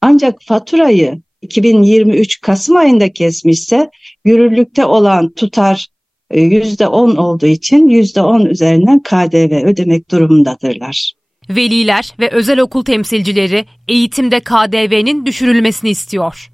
Ancak faturayı 2023 Kasım ayında kesmişse yürürlükte olan tutar yüzde on olduğu için yüzde on üzerinden KDV ödemek durumundadırlar. Veliler ve özel okul temsilcileri eğitimde KDV'nin düşürülmesini istiyor.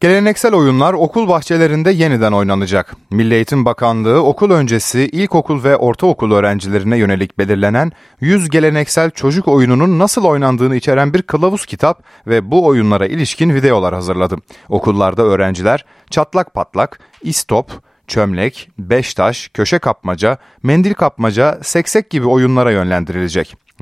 Geleneksel oyunlar okul bahçelerinde yeniden oynanacak. Milli Eğitim Bakanlığı okul öncesi ilkokul ve ortaokul öğrencilerine yönelik belirlenen 100 geleneksel çocuk oyununun nasıl oynandığını içeren bir kılavuz kitap ve bu oyunlara ilişkin videolar hazırladı. Okullarda öğrenciler çatlak patlak, istop, çömlek, beş taş, köşe kapmaca, mendil kapmaca, seksek gibi oyunlara yönlendirilecek.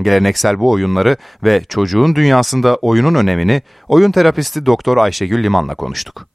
Geleneksel bu oyunları ve çocuğun dünyasında oyunun önemini oyun terapisti Doktor Ayşegül Liman'la konuştuk.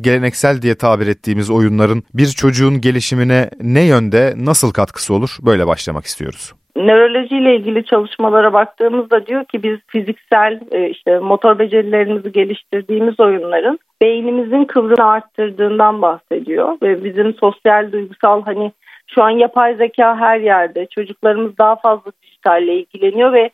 Geleneksel diye tabir ettiğimiz oyunların bir çocuğun gelişimine ne yönde nasıl katkısı olur? Böyle başlamak istiyoruz nörolojiyle ilgili çalışmalara baktığımızda diyor ki biz fiziksel e, işte motor becerilerimizi geliştirdiğimiz oyunların beynimizin kıvrını arttırdığından bahsediyor ve bizim sosyal duygusal hani şu an yapay zeka her yerde çocuklarımız daha fazla dijitalle ilgileniyor ve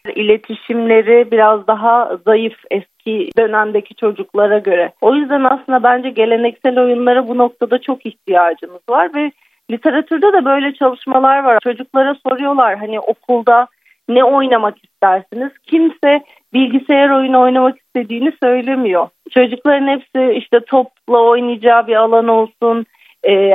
iletişimleri biraz daha zayıf eski dönemdeki çocuklara göre. O yüzden aslında bence geleneksel oyunlara bu noktada çok ihtiyacımız var ve Literatürde de böyle çalışmalar var. Çocuklara soruyorlar hani okulda ne oynamak istersiniz? Kimse bilgisayar oyunu oynamak istediğini söylemiyor. Çocukların hepsi işte topla oynayacağı bir alan olsun, e,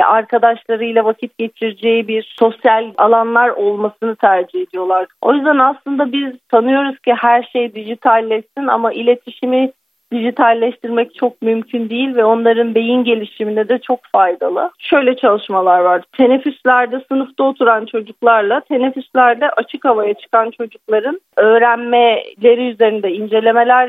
arkadaşlarıyla vakit geçireceği bir sosyal alanlar olmasını tercih ediyorlar. O yüzden aslında biz sanıyoruz ki her şey dijitalleşsin ama iletişimi dijitalleştirmek çok mümkün değil ve onların beyin gelişimine de çok faydalı. Şöyle çalışmalar var. Teneffüslerde sınıfta oturan çocuklarla teneffüslerde açık havaya çıkan çocukların öğrenmeleri üzerinde incelemeler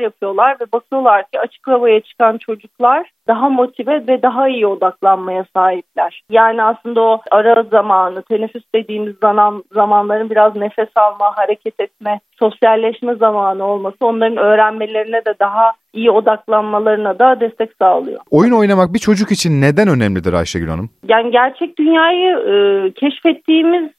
yapıyorlar ve bakıyorlar ki açık havaya çıkan çocuklar daha motive ve daha iyi odaklanmaya sahipler. Yani aslında o ara zamanı, teneffüs dediğimiz zaman zamanların biraz nefes alma, hareket etme, sosyalleşme zamanı olması onların öğrenmelerine de daha iyi odaklanmalarına da destek sağlıyor. Oyun oynamak bir çocuk için neden önemlidir Ayşegül Hanım? Yani gerçek dünyayı e, keşfettiğimiz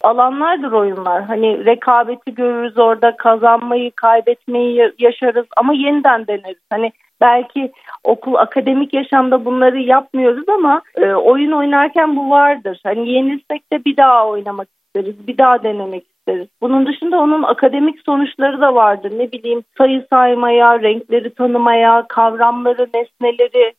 alanlardır oyunlar. Hani rekabeti görürüz orada, kazanmayı, kaybetmeyi yaşarız ama yeniden deneriz. Hani belki okul akademik yaşamda bunları yapmıyoruz ama e, oyun oynarken bu vardır. Hani yenilsek de bir daha oynamak isteriz, bir daha denemek isteriz. Bunun dışında onun akademik sonuçları da vardır. Ne bileyim sayı saymaya, renkleri tanımaya, kavramları, nesneleri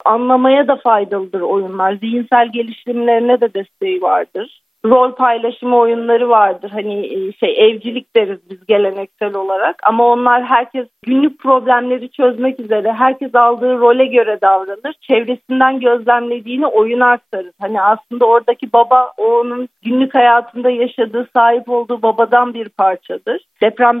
anlamaya da faydalıdır oyunlar. Zihinsel gelişimlerine de desteği vardır rol paylaşımı oyunları vardır. Hani e, şey evcilik deriz biz geleneksel olarak ama onlar herkes günlük problemleri çözmek üzere herkes aldığı role göre davranır. Çevresinden gözlemlediğini oyuna aktarır. Hani aslında oradaki baba onun günlük hayatında yaşadığı sahip olduğu babadan bir parçadır. Deprem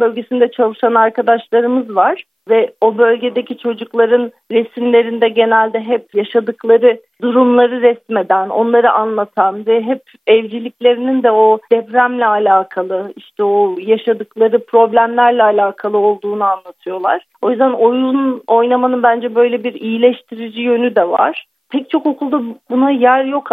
bölgesinde çalışan arkadaşlarımız var ve o bölgedeki çocukların resimlerinde genelde hep yaşadıkları durumları resmeden, onları anlatan ve hep evciliklerinin de o depremle alakalı, işte o yaşadıkları problemlerle alakalı olduğunu anlatıyorlar. O yüzden oyun oynamanın bence böyle bir iyileştirici yönü de var pek çok okulda buna yer yok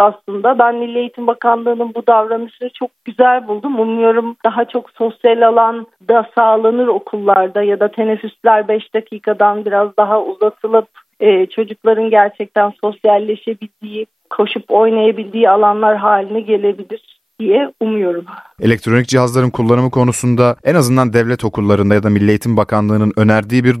aslında. Ben Milli Eğitim Bakanlığı'nın bu davranışını çok güzel buldum. Umuyorum daha çok sosyal alan da sağlanır okullarda ya da teneffüsler 5 dakikadan biraz daha uzatılıp e, çocukların gerçekten sosyalleşebildiği, koşup oynayabildiği alanlar haline gelebilir diye umuyorum. Elektronik cihazların kullanımı konusunda en azından devlet okullarında ya da Milli Eğitim Bakanlığı'nın önerdiği bir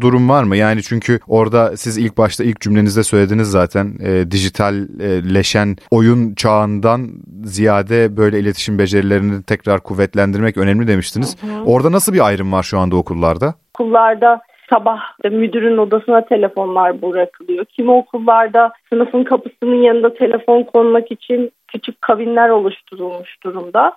durum var mı? Yani çünkü orada siz ilk başta ilk cümlenizde söylediniz zaten e, dijitalleşen oyun çağından ziyade böyle iletişim becerilerini tekrar kuvvetlendirmek önemli demiştiniz. Hı hı. Orada nasıl bir ayrım var şu anda okullarda? Okullarda sabah müdürün odasına telefonlar bırakılıyor. Kimi okullarda sınıfın kapısının yanında telefon konmak için küçük kabinler oluşturulmuş durumda.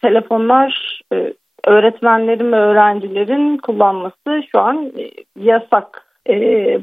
Telefonlar e, öğretmenlerin ve öğrencilerin kullanması şu an e, yasak. E,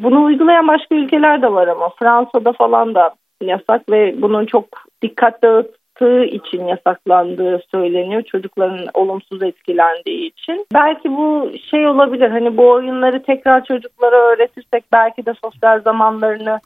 bunu uygulayan başka ülkeler de var ama Fransa'da falan da yasak ve bunun çok dikkat dağıt yaptığı için yasaklandığı söyleniyor. Çocukların olumsuz etkilendiği için. Belki bu şey olabilir hani bu oyunları tekrar çocuklara öğretirsek belki de sosyal zamanlarını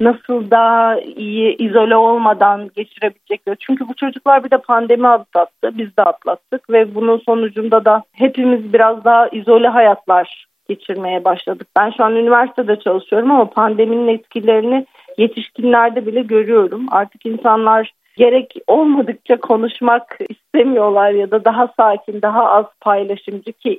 nasıl daha iyi izole olmadan geçirebilecekler. Çünkü bu çocuklar bir de pandemi atlattı, biz de atlattık ve bunun sonucunda da hepimiz biraz daha izole hayatlar geçirmeye başladık. Ben şu an üniversitede çalışıyorum ama pandeminin etkilerini yetişkinlerde bile görüyorum. Artık insanlar gerek olmadıkça konuşmak istemiyorlar ya da daha sakin, daha az paylaşımcı ki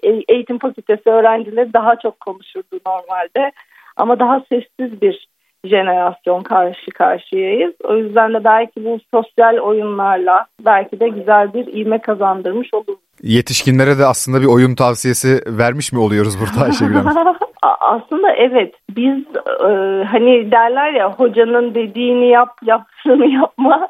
e, eğitim fakültesi öğrencileri daha çok konuşurdu normalde. Ama daha sessiz bir jenerasyon karşı karşıyayız. O yüzden de belki bu sosyal oyunlarla belki de güzel bir ivme kazandırmış oluruz. Yetişkinlere de aslında bir oyun tavsiyesi vermiş mi oluyoruz burada Ayşegül Hanım? aslında evet biz e, hani derler ya hocanın dediğini yap yaptığını yapma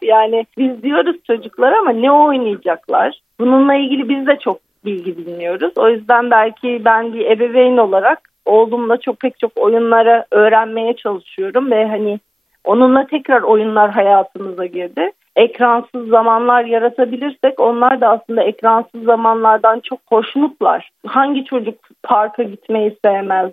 yani biz diyoruz çocuklar ama ne oynayacaklar bununla ilgili biz de çok bilgi bilmiyoruz o yüzden belki ben bir ebeveyn olarak oğlumla çok pek çok oyunlara öğrenmeye çalışıyorum ve hani onunla tekrar oyunlar hayatımıza girdi. Ekransız zamanlar yaratabilirsek onlar da aslında ekransız zamanlardan çok hoşnutlar. Hangi çocuk parka gitmeyi sevmez?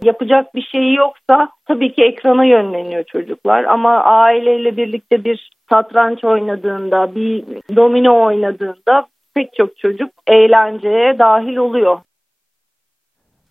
Yapacak bir şeyi yoksa tabii ki ekrana yönleniyor çocuklar ama aileyle birlikte bir satranç oynadığında, bir domino oynadığında pek çok çocuk eğlenceye dahil oluyor.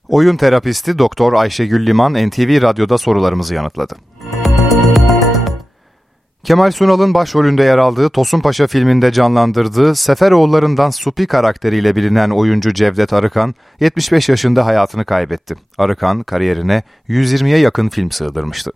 Oyun terapisti Doktor Ayşegül Liman NTV Radyo'da sorularımızı yanıtladı. Kemal Sunal'ın başrolünde yer aldığı Tosun Paşa filminde canlandırdığı Seferoğullarından Supi karakteriyle bilinen oyuncu Cevdet Arıkan 75 yaşında hayatını kaybetti. Arıkan kariyerine 120'ye yakın film sığdırmıştı.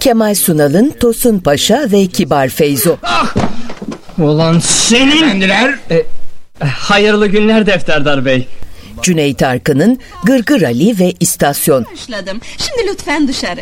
Kemal Sunal'ın Tosun Paşa ve Kibar Feyzo. Ah! Ulan senin... Efendiler... E, hayırlı günler Defterdar Bey. Cüneyt Arkın'ın Gırgır Ali ve İstasyon. Başladım. Şimdi lütfen dışarı.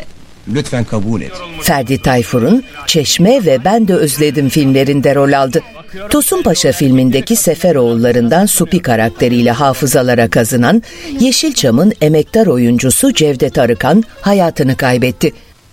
Lütfen kabul et. Ferdi Tayfur'un Çeşme ve Ben de Özledim filmlerinde rol aldı. Tosun Paşa filmindeki Seferoğullarından Supi karakteriyle hafızalara kazınan Yeşilçam'ın emektar oyuncusu Cevdet Arıkan hayatını kaybetti.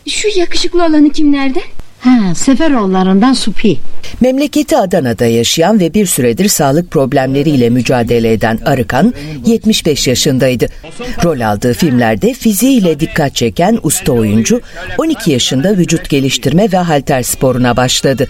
Şu yakışıklı olanı kimlerde? Ha, Seferoğullarından Supi. Memleketi Adana'da yaşayan ve bir süredir sağlık problemleriyle mücadele eden Arıkan 75 yaşındaydı. Rol aldığı filmlerde fiziğiyle dikkat çeken usta oyuncu 12 yaşında vücut geliştirme ve halter sporuna başladı.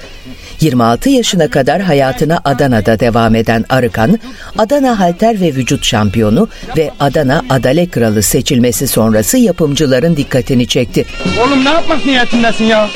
26 yaşına kadar hayatına Adana'da devam eden Arıkan, Adana Halter ve Vücut Şampiyonu ve Adana Adale Kralı seçilmesi sonrası yapımcıların dikkatini çekti. Oğlum ne yapmak niyetindesin ya?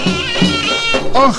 Ah!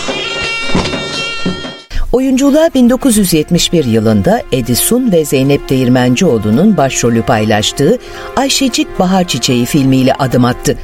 Oyunculuğa 1971 yılında Edison ve Zeynep Değirmencioğlu'nun başrolü paylaştığı Ayşecik Bahar Çiçeği filmiyle adım attı.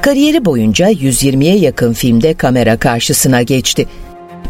Kariyeri boyunca 120'ye yakın filmde kamera karşısına geçti.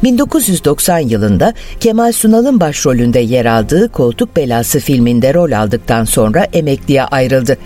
1990 yılında Kemal Sunal'ın başrolünde yer aldığı Koltuk Belası filminde rol aldıktan sonra emekliye ayrıldı.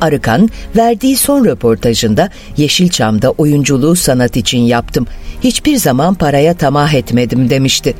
Arıkan verdiği son röportajında Yeşilçam'da oyunculuğu sanat için yaptım. Hiçbir zaman paraya tamah etmedim demişti.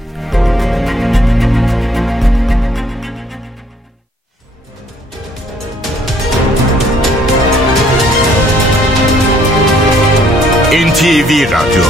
NTV Radyo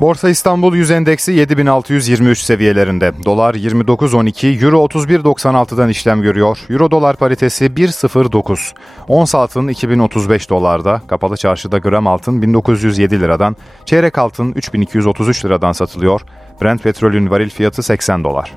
Borsa İstanbul Yüz Endeksi 7623 seviyelerinde. Dolar 29.12, Euro 31.96'dan işlem görüyor. Euro dolar paritesi 1.09. Ons altın 2035 dolarda. Kapalı çarşıda gram altın 1907 liradan. Çeyrek altın 3233 liradan satılıyor. Brent petrolün varil fiyatı 80 dolar.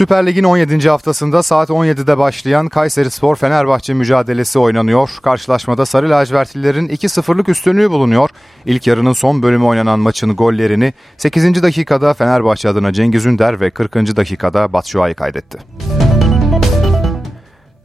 Süper Lig'in 17. haftasında saat 17'de başlayan Kayseri Spor Fenerbahçe mücadelesi oynanıyor. Karşılaşmada Sarı Lacivertlilerin 2-0'lık üstünlüğü bulunuyor. İlk yarının son bölümü oynanan maçın gollerini 8. dakikada Fenerbahçe adına Cengiz Ünder ve 40. dakikada Batshuayi kaydetti.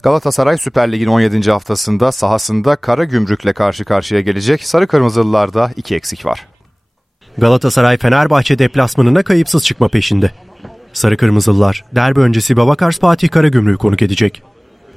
Galatasaray Süper Lig'in 17. haftasında sahasında Kara Gümrük'le karşı karşıya gelecek. Sarı Kırmızılılarda iki eksik var. Galatasaray Fenerbahçe deplasmanına kayıpsız çıkma peşinde. Sarı Kırmızılılar derbi öncesi Babakars Fatih Karagümrük'ü konuk edecek.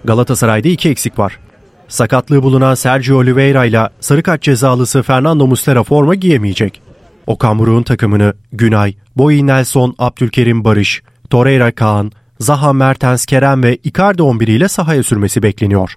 Galatasaray'da iki eksik var. Sakatlığı bulunan Sergio Oliveira ile sarı kart cezalısı Fernando Muslera forma giyemeyecek. Okan Buruk'un takımını Günay, Boyi Nelson, Abdülkerim Barış, Torreira Kaan, Zaha Mertens Kerem ve Icardi 11 ile sahaya sürmesi bekleniyor.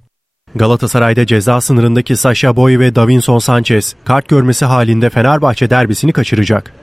Galatasaray'da ceza sınırındaki Sasha Boy ve Davinson Sanchez kart görmesi halinde Fenerbahçe derbisini kaçıracak.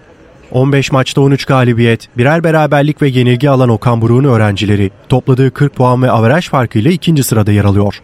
15 maçta 13 galibiyet, birer beraberlik ve yenilgi alan Okan Buruk'un öğrencileri topladığı 40 puan ve averaj farkıyla ikinci sırada yer alıyor.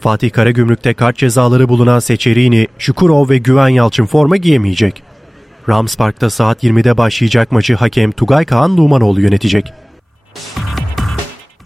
Fatih Karagümrük'te kart cezaları bulunan Seçerini, Şukurov ve Güven Yalçın forma giyemeyecek. Rams Park'ta saat 20'de başlayacak maçı hakem Tugay Kaan Numanoğlu yönetecek.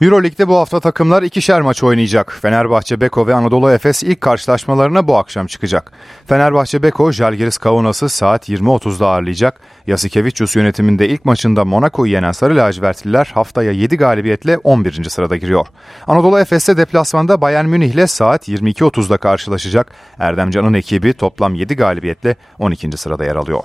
Euroleague'de bu hafta takımlar ikişer maç oynayacak. Fenerbahçe, Beko ve Anadolu Efes ilk karşılaşmalarına bu akşam çıkacak. Fenerbahçe, Beko, Jalgiris Kaunas'ı saat 20.30'da ağırlayacak. Yasikevicius yönetiminde ilk maçında Monaco'yu yenen Sarı Lacivertliler haftaya 7 galibiyetle 11. sırada giriyor. Anadolu Efes'te deplasmanda Bayern Münih ile saat 22.30'da karşılaşacak. Erdemcan'ın ekibi toplam 7 galibiyetle 12. sırada yer alıyor.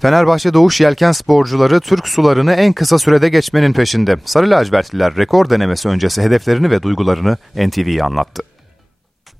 Fenerbahçe Doğuş Yelken sporcuları Türk sularını en kısa sürede geçmenin peşinde. Sarı lacivertliler rekor denemesi öncesi hedeflerini ve duygularını NTV'ye anlattı.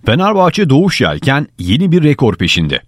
Fenerbahçe Doğuş Yelken yeni bir rekor peşinde.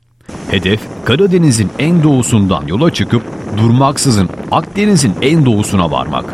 Hedef Karadeniz'in en doğusundan yola çıkıp durmaksızın Akdeniz'in en doğusuna varmak.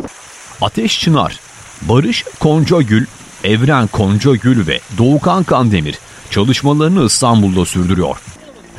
Ateş Çınar, Barış Koncagül, Evren Koncagül ve Doğukan Kandemir çalışmalarını İstanbul'da sürdürüyor.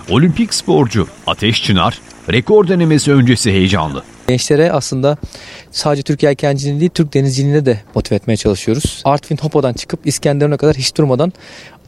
Olimpik sporcu Ateş Çınar rekor denemesi öncesi heyecanlı. Gençlere aslında sadece Türk yelkenciliğini değil Türk denizciliğini de motive etmeye çalışıyoruz. Artvin Hopo'dan çıkıp İskenderun'a kadar hiç durmadan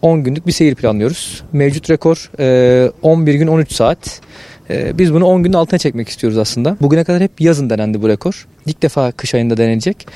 10 günlük bir seyir planlıyoruz. Mevcut rekor 11 gün 13 saat. Biz bunu 10 günün altına çekmek istiyoruz aslında. Bugüne kadar hep yazın denendi bu rekor. İlk defa kış ayında denenecek.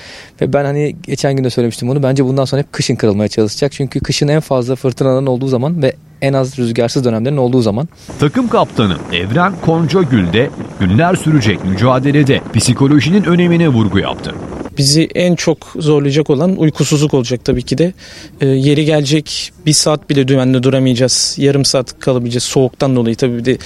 Ve ben hani geçen gün de söylemiştim bunu. Bence bundan sonra hep kışın kırılmaya çalışacak. Çünkü kışın en fazla fırtınaların olduğu zaman ve en az rüzgarsız dönemlerin olduğu zaman. Takım kaptanı Evren Koncagül de günler sürecek mücadelede psikolojinin önemine vurgu yaptı. Bizi en çok zorlayacak olan uykusuzluk olacak tabii ki de. E, yeri gelecek bir saat bile dümenli duramayacağız. Yarım saat kalabileceğiz soğuktan dolayı. Tabii bir de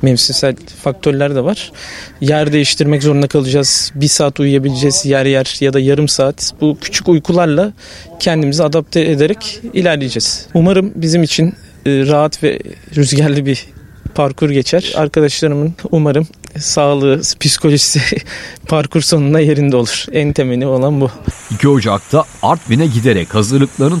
mevsimsel faktörler de var. Yer değiştirmek zorunda kalacağız. Bir saat uyuyabileceğiz yer yer ya da yarım saat. Bu küçük uykularla kendimizi adapte ederek ilerleyeceğiz. Umarım bizim için rahat ve rüzgarlı bir parkur geçer. Arkadaşlarımın umarım sağlığı, psikolojisi parkur sonunda yerinde olur. En temeli olan bu. 2 Ocak'ta Artvin'e giderek hazırlıklarını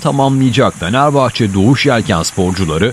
tamamlayacak Fenerbahçe Doğuş Yelken sporcuları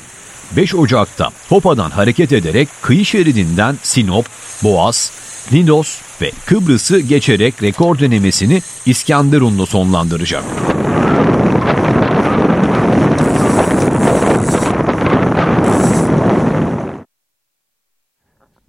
5 Ocak'ta Topa'dan hareket ederek kıyı şeridinden Sinop, Boğaz, Nidos ve Kıbrıs'ı geçerek rekor denemesini İskenderun'da sonlandıracak.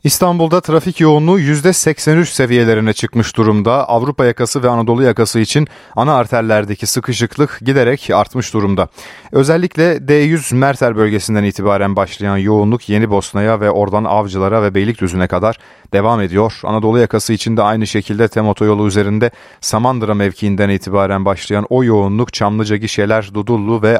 İstanbul'da trafik yoğunluğu %83 seviyelerine çıkmış durumda. Avrupa yakası ve Anadolu yakası için ana arterlerdeki sıkışıklık giderek artmış durumda. Özellikle D100 Merter bölgesinden itibaren başlayan yoğunluk Yeni Bosna'ya ve oradan Avcılar'a ve Beylikdüzü'ne kadar devam ediyor. Anadolu yakası için de aynı şekilde Tem otoyolu üzerinde Samandıra mevkiinden itibaren başlayan o yoğunluk Çamlıca Gişeler, Dudullu ve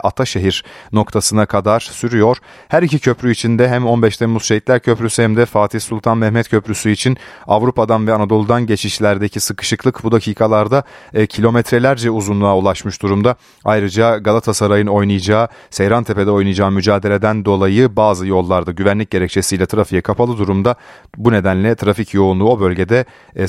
Ataşehir noktasına kadar sürüyor. Her iki köprü içinde hem 15 Temmuz Şehitler Köprüsü hem de Fatih Sultan Mehmet Köprüsü için Avrupa'dan ve Anadolu'dan geçişlerdeki sıkışıklık bu dakikalarda e, kilometrelerce uzunluğa ulaşmış durumda. Ayrıca Galatasaray'ın oynayacağı, Seyrantepe'de oynayacağı mücadeleden dolayı bazı yollarda güvenlik gerekçesiyle trafiğe kapalı durumda. Bu nedenle trafik yoğunluğu o bölgede e,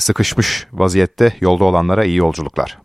sıkışmış vaziyette yolda olanlara iyi yolculuklar.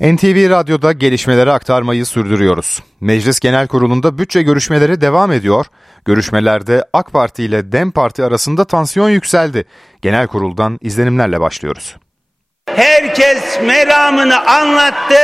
NTV Radyo'da gelişmeleri aktarmayı sürdürüyoruz. Meclis Genel Kurulu'nda bütçe görüşmeleri devam ediyor. Görüşmelerde AK Parti ile DEM Parti arasında tansiyon yükseldi. Genel Kurul'dan izlenimlerle başlıyoruz. Herkes meramını anlattı,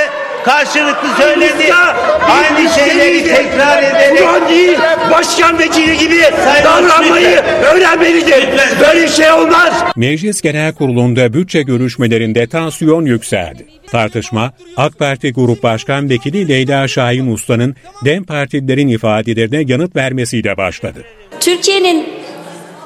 karşılıklı söyledi. Aynı şeyleri tekrar ederek. Kur'an değil, başkan vekili gibi davranmayı öğrenmelidir. Böyle şey olmaz. Meclis Genel Kurulu'nda bütçe görüşmelerinde tansiyon yükseldi. Tartışma, AK Parti Grup Başkan Vekili Leyla Şahin Usta'nın DEM Partililerin ifadelerine yanıt vermesiyle başladı. Türkiye'nin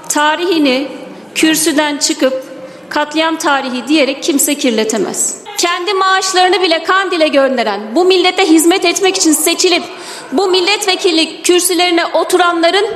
tarihini kürsüden çıkıp katliam tarihi diyerek kimse kirletemez. Kendi maaşlarını bile Kandil'e gönderen, bu millete hizmet etmek için seçilip bu milletvekili kürsülerine oturanların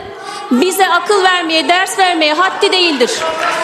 bize akıl vermeye, ders vermeye haddi değildir.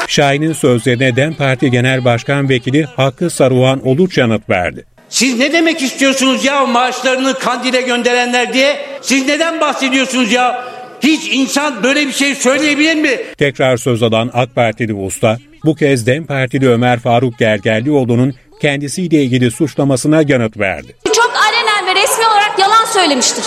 Şahin'in sözlerine DEM Parti Genel Başkan Vekili Hakkı Saruhan Oluç yanıt verdi. Siz ne demek istiyorsunuz ya maaşlarını Kandil'e gönderenler diye? Siz neden bahsediyorsunuz ya? Hiç insan böyle bir şey söyleyebilir mi? Tekrar söz alan AK Partili usta bu kez DEM Partili Ömer Faruk Gergerlioğlu'nun kendisiyle ilgili suçlamasına yanıt verdi. Çok alenen ve resmi olarak yalan söylemiştir.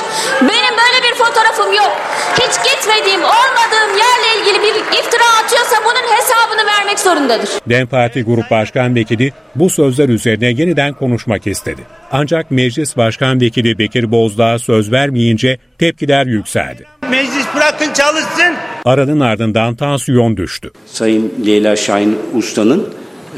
Benim böyle bir fotoğrafım yok. Hiç gitmediğim, olmadığım yerle ilgili bir iftira atıyorsa bunun hesabını vermek zorundadır. DEM Parti Grup Başkan Vekili bu sözler üzerine yeniden konuşmak istedi. Ancak Meclis Başkan Vekili Bekir Bozdağ söz vermeyince tepkiler yükseldi. Meclis bırakın çalışsın. Aranın ardından tansiyon düştü. Sayın Leyla Şahin Usta'nın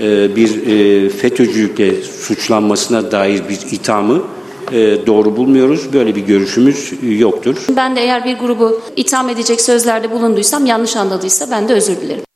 e, bir e, FETÖ'cülükle suçlanmasına dair bir ithamı e, doğru bulmuyoruz. Böyle bir görüşümüz yoktur. Ben de eğer bir grubu itham edecek sözlerde bulunduysam, yanlış anladıysa ben de özür dilerim.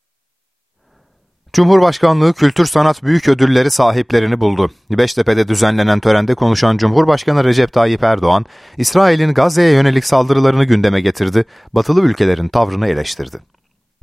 Cumhurbaşkanlığı Kültür Sanat Büyük Ödülleri sahiplerini buldu. Beştepe'de düzenlenen törende konuşan Cumhurbaşkanı Recep Tayyip Erdoğan, İsrail'in Gazze'ye yönelik saldırılarını gündeme getirdi, batılı ülkelerin tavrını eleştirdi.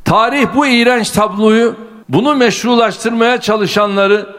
Tarih bu iğrenç tabloyu, bunu meşrulaştırmaya çalışanları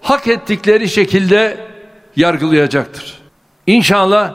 hak ettikleri şekilde yargılayacaktır. İnşallah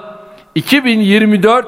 2024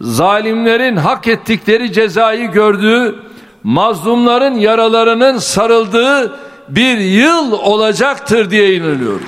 zalimlerin hak ettikleri cezayı gördüğü mazlumların yaralarının sarıldığı bir yıl olacaktır diye inanıyorum.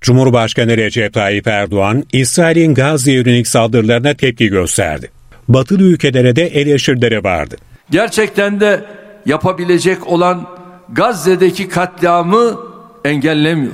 Cumhurbaşkanı Recep Tayyip Erdoğan, İsrail'in Gazze yönelik saldırılarına tepki gösterdi. Batılı ülkelere de eleştirileri vardı. Gerçekten de yapabilecek olan Gazze'deki katliamı engellemiyor.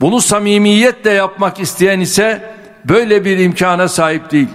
Bunu samimiyetle yapmak isteyen ise böyle bir imkana sahip değil.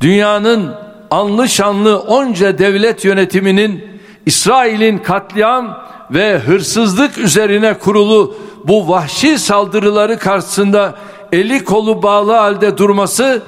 Dünyanın anlı şanlı onca devlet yönetiminin İsrail'in katliam ve hırsızlık üzerine kurulu bu vahşi saldırıları karşısında eli kolu bağlı halde durması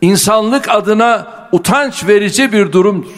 insanlık adına utanç verici bir durumdur.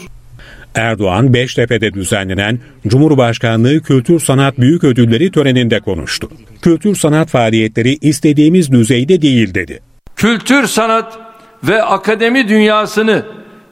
Erdoğan Beştepe'de düzenlenen Cumhurbaşkanlığı Kültür Sanat Büyük Ödülleri töreninde konuştu. Kültür sanat faaliyetleri istediğimiz düzeyde değil dedi. Kültür sanat ve akademi dünyasını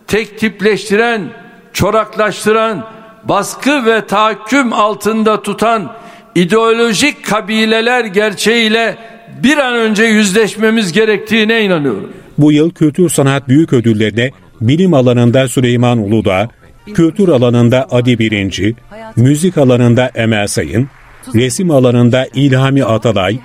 tek tipleştiren, çoraklaştıran, baskı ve tahakküm altında tutan ideolojik kabileler gerçeğiyle bir an önce yüzleşmemiz gerektiğine inanıyorum. Bu yıl Kültür Sanat Büyük Ödülleri'ne bilim alanında Süleyman Uludağ, kültür alanında Adi Birinci, müzik alanında Emel Sayın, resim alanında İlhami Atalay,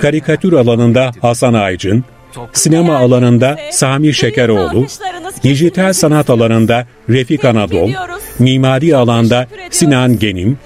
karikatür alanında Hasan Aycın, sinema alanında Sami Şekeroğlu, dijital sanat alanında Refik Anadol, mimari alanda Sinan Genim,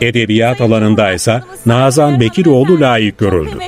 edebiyat alanında ise Nazan Bekiroğlu layık görüldü.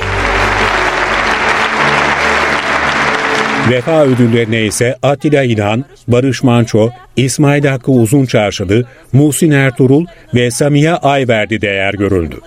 Vefa ödüllerine ise Atilla İlhan, Barış Manço, İsmail Hakkı Uzunçarşılı, Muhsin Ertuğrul ve Samiha Ayverdi değer görüldü.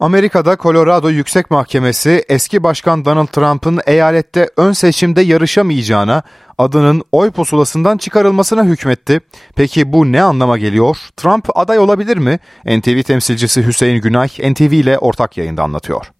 Amerika'da Colorado Yüksek Mahkemesi eski başkan Donald Trump'ın eyalette ön seçimde yarışamayacağına, adının oy pusulasından çıkarılmasına hükmetti. Peki bu ne anlama geliyor? Trump aday olabilir mi? NTV temsilcisi Hüseyin Günay NTV ile ortak yayında anlatıyor.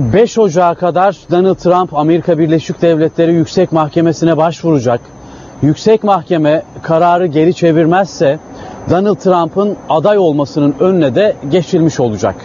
5 Ocağı kadar Donald Trump Amerika Birleşik Devletleri Yüksek Mahkemesi'ne başvuracak. Yüksek Mahkeme kararı geri çevirmezse Donald Trump'ın aday olmasının önüne de geçilmiş olacak.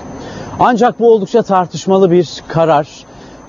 Ancak bu oldukça tartışmalı bir karar.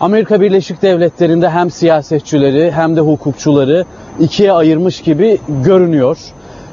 Amerika Birleşik Devletleri'nde hem siyasetçileri hem de hukukçuları ikiye ayırmış gibi görünüyor.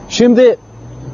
Şimdi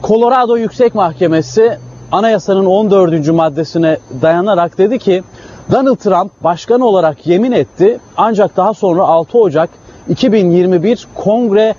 Colorado Yüksek Mahkemesi anayasanın 14. maddesine dayanarak dedi ki Donald Trump başkan olarak yemin etti ancak daha sonra 6 Ocak 2021 kongre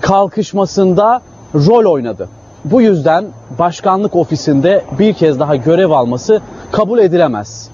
kalkışmasında rol oynadı. Bu yüzden başkanlık ofisinde bir kez daha görev alması kabul edilemez.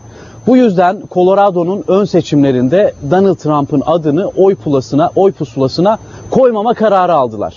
Bu yüzden Colorado'nun ön seçimlerinde Donald Trump'ın adını oy pulasına, oy pusulasına koymama kararı aldılar.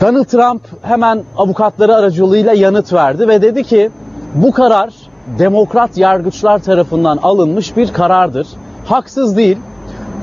Donald Trump hemen avukatları aracılığıyla yanıt verdi ve dedi ki bu karar demokrat yargıçlar tarafından alınmış bir karardır. Haksız değil.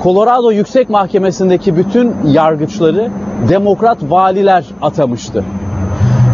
Colorado Yüksek Mahkemesi'ndeki bütün yargıçları demokrat valiler atamıştı.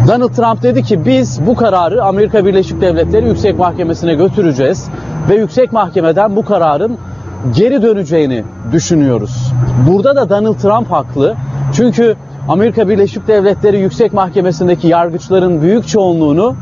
Donald Trump dedi ki biz bu kararı Amerika Birleşik Devletleri Yüksek Mahkemesi'ne götüreceğiz ve Yüksek Mahkemeden bu kararın geri döneceğini düşünüyoruz. Burada da Donald Trump haklı. Çünkü Amerika Birleşik Devletleri Yüksek Mahkemesi'ndeki yargıçların büyük çoğunluğunu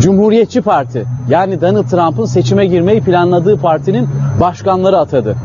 Cumhuriyetçi Parti yani Donald Trump'ın seçime girmeyi planladığı partinin başkanları atadı.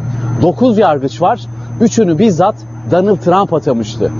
9 yargıç var. Üçünü bizzat Donald Trump atamıştı.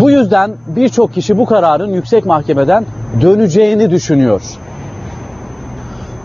Bu yüzden birçok kişi bu kararın yüksek mahkemeden döneceğini düşünüyor.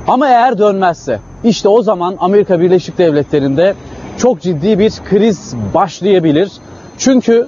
Ama eğer dönmezse işte o zaman Amerika Birleşik Devletleri'nde çok ciddi bir kriz başlayabilir. Çünkü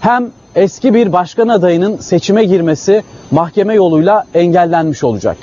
hem eski bir başkan adayının seçime girmesi mahkeme yoluyla engellenmiş olacak.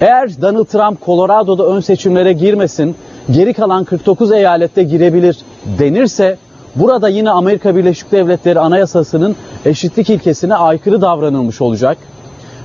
Eğer Donald Trump Colorado'da ön seçimlere girmesin, geri kalan 49 eyalette girebilir denirse Burada yine Amerika Birleşik Devletleri Anayasası'nın eşitlik ilkesine aykırı davranılmış olacak.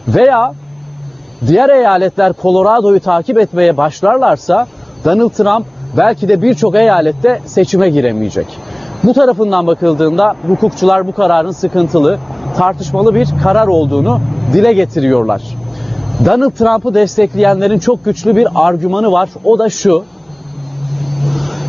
Veya diğer eyaletler Colorado'yu takip etmeye başlarlarsa Donald Trump belki de birçok eyalette seçime giremeyecek. Bu tarafından bakıldığında hukukçular bu kararın sıkıntılı, tartışmalı bir karar olduğunu dile getiriyorlar. Donald Trump'ı destekleyenlerin çok güçlü bir argümanı var. O da şu.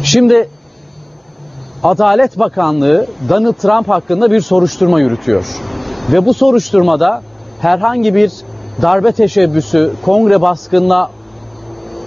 Şimdi Adalet Bakanlığı Donald Trump hakkında bir soruşturma yürütüyor. Ve bu soruşturmada herhangi bir darbe teşebbüsü, kongre baskınına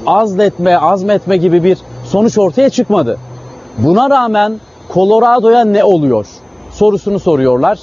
azletme, azmetme gibi bir sonuç ortaya çıkmadı. Buna rağmen Colorado'ya ne oluyor sorusunu soruyorlar.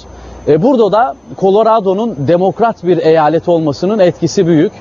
E, burada da Colorado'nun demokrat bir eyalet olmasının etkisi büyük.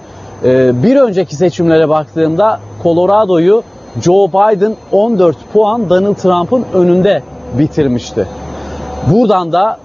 E, bir önceki seçimlere baktığımda Colorado'yu Joe Biden 14 puan Donald Trump'ın önünde bitirmişti. Buradan da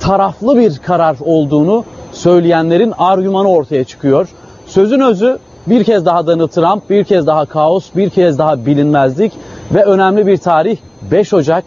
taraflı bir karar olduğunu söyleyenlerin argümanı ortaya çıkıyor. Sözün özü bir kez daha Donald Trump, bir kez daha kaos, bir kez daha bilinmezlik ve önemli bir tarih 5 Ocak.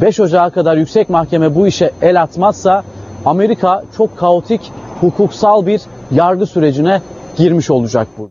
5 Ocak'a kadar yüksek mahkeme bu işe el atmazsa Amerika çok kaotik hukuksal bir yargı sürecine girmiş olacak bu.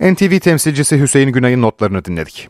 NTV temsilcisi Hüseyin Günay'ın notlarını dinledik.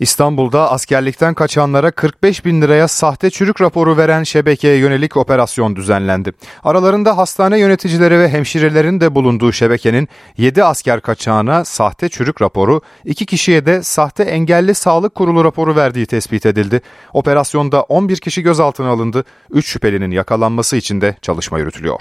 İstanbul'da askerlikten kaçanlara 45 bin liraya sahte çürük raporu veren şebekeye yönelik operasyon düzenlendi. Aralarında hastane yöneticileri ve hemşirelerin de bulunduğu şebekenin 7 asker kaçağına sahte çürük raporu, 2 kişiye de sahte engelli sağlık kurulu raporu verdiği tespit edildi. Operasyonda 11 kişi gözaltına alındı, 3 şüphelinin yakalanması için de çalışma yürütülüyor.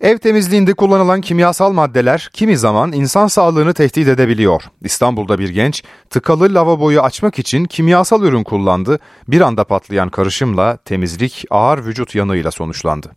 Ev temizliğinde kullanılan kimyasal maddeler kimi zaman insan sağlığını tehdit edebiliyor. İstanbul'da bir genç tıkalı lavaboyu açmak için kimyasal ürün kullandı. Bir anda patlayan karışımla temizlik ağır vücut yanığıyla sonuçlandı.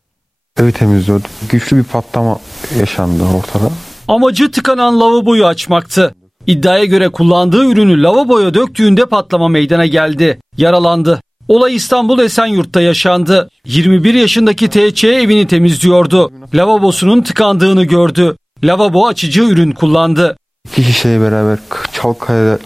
Evi temizliyordum. Güçlü bir patlama yaşandı ortada. Amacı tıkanan lavaboyu açmaktı. İddiaya göre kullandığı ürünü lavaboya döktüğünde patlama meydana geldi. Yaralandı. Olay İstanbul Esenyurt'ta yaşandı. 21 yaşındaki TC evini temizliyordu. Lavabosunun tıkandığını gördü. Lavabo açıcı ürün kullandı. İki şişeyi beraber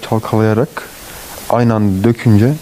çalkalayarak aynı anda dökünce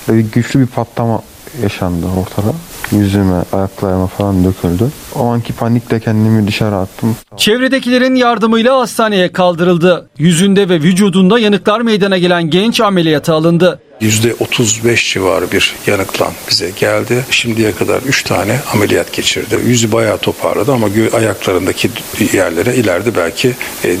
güçlü bir patlama yaşandı ortada. Yüzüme, ayaklarıma falan döküldü. O anki panikle kendimi dışarı attım. Çevredekilerin yardımıyla hastaneye kaldırıldı. Yüzünde ve vücudunda yanıklar meydana gelen genç ameliyata alındı. %35 civarı bir yanıklan bize geldi. Şimdiye kadar 3 tane ameliyat geçirdi. Yüzü bayağı toparladı ama ayaklarındaki yerlere ileride belki e,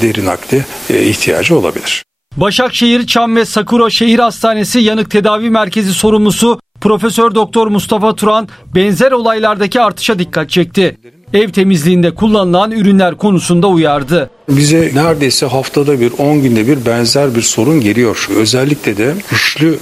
derin nakli e, ihtiyacı olabilir. Başakşehir Çam ve Sakura Şehir Hastanesi Yanık Tedavi Merkezi sorumlusu Profesör Doktor Mustafa Turan benzer olaylardaki artışa dikkat çekti. Ev temizliğinde kullanılan ürünler konusunda uyardı. Bize neredeyse haftada bir 10 günde bir benzer bir sorun geliyor. Özellikle de güçlü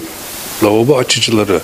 lavabo açıcıları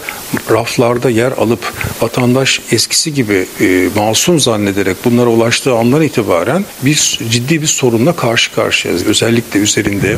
raflarda yer alıp vatandaş eskisi gibi e, masum zannederek bunlara ulaştığı andan itibaren biz ciddi bir sorunla karşı karşıyayız. Özellikle üzerinde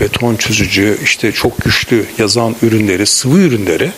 beton çözücü, işte çok güçlü yazan ürünleri, sıvı ürünleri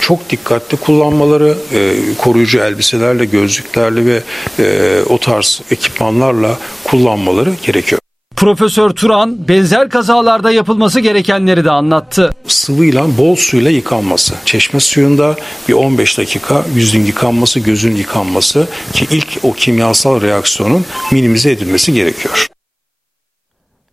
çok dikkatli kullanmaları, e, koruyucu elbiselerle, gözlüklerle ve e, o tarz ekipmanlarla kullanmaları gerekiyor. Profesör Turan benzer kazalarda yapılması gerekenleri de anlattı. Sıvıyla bol suyla yıkanması. Çeşme suyunda bir 15 dakika yüzün yıkanması, gözün yıkanması ki ilk o kimyasal reaksiyonun minimize edilmesi gerekiyor.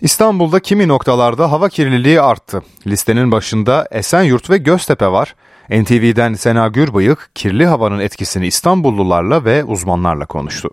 İstanbul'da kimi noktalarda hava kirliliği arttı. Listenin başında Esenyurt ve Göztepe var. NTV'den Sena Gürbıyık kirli havanın etkisini İstanbullularla ve uzmanlarla konuştu.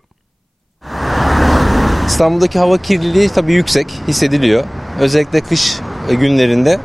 İstanbul'daki hava kirliliği tabii yüksek hissediliyor. Özellikle kış günlerinde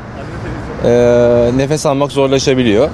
e, nefes almak zorlaşabiliyor.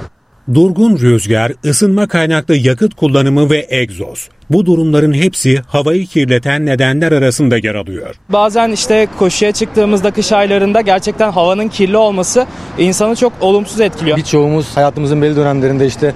Durgun rüzgar, ısınma kaynaklı yakıt kullanımı ve egzoz. Bu durumların hepsi havayı kirleten nedenler arasında yer alıyor. Bazen işte koşuya çıktığımızda kış aylarında gerçekten havanın kirli olması insanı çok olumsuz etkiliyor. Birçoğumuz hayatımızın belli dönemlerinde işte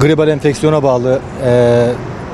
gribal enfeksiyona bağlı e,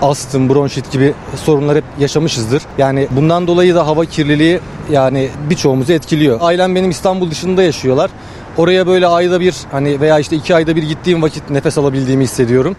astım, bronşit gibi sorunlar hep yaşamışızdır. Yani bundan dolayı da hava kirliliği yani birçoğumuzu etkiliyor. Ailem benim İstanbul dışında yaşıyorlar. Oraya böyle ayda bir hani veya işte iki ayda bir gittiğim vakit nefes alabildiğimi hissediyorum.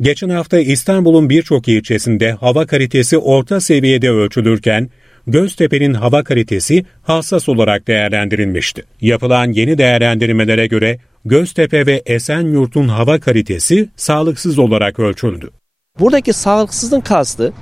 Geçen hafta İstanbul'un birçok ilçesinde hava kalitesi orta seviyede ölçülürken Göztepe'nin hava kalitesi hassas olarak değerlendirilmişti. Yapılan yeni değerlendirmelere göre Göztepe ve Esenyurt'un hava kalitesi sağlıksız olarak ölçüldü. Buradaki sağlıksızlığın kastı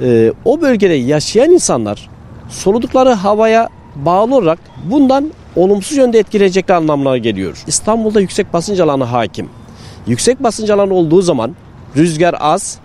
e, o bölgede yaşayan insanlar soludukları havaya bağlı olarak bundan olumsuz yönde etkileyecekler anlamına geliyor. İstanbul'da yüksek basınç alanı hakim. Yüksek basınç alanı olduğu zaman rüzgar az,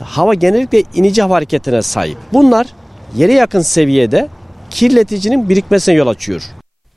hava genellikle inici hava hareketine sahip. Bunlar yere yakın seviyede kirleticinin birikmesine yol açıyor.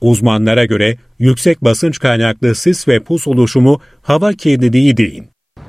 Uzmanlara göre yüksek basınç kaynaklı sis ve pus oluşumu hava kirliliği değil.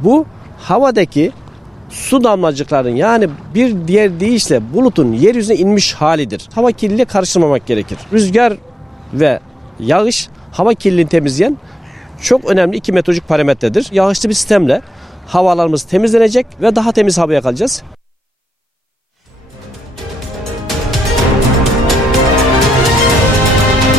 Bu havadaki su damlacıkların yani bir diğer deyişle bulutun yeryüzüne inmiş halidir. Hava kirliliği karıştırmamak gerekir. Rüzgar ve yağış hava kirliliğini temizleyen çok önemli iki metodolojik parametredir. Yağışlı bir sistemle havalarımız temizlenecek ve daha temiz havaya kalacağız.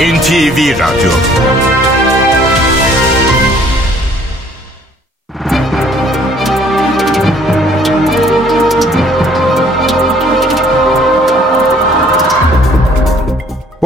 NTV Radyo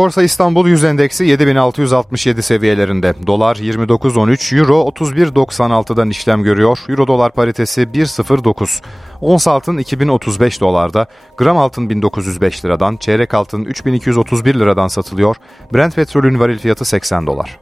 Borsa İstanbul Yüz Endeksi 7667 seviyelerinde. Dolar 29.13, Euro 31.96'dan işlem görüyor. Euro dolar paritesi 1.09. Ons altın 2035 dolarda, gram altın 1905 liradan, çeyrek altın 3231 liradan satılıyor. Brent petrolün varil fiyatı 80 dolar.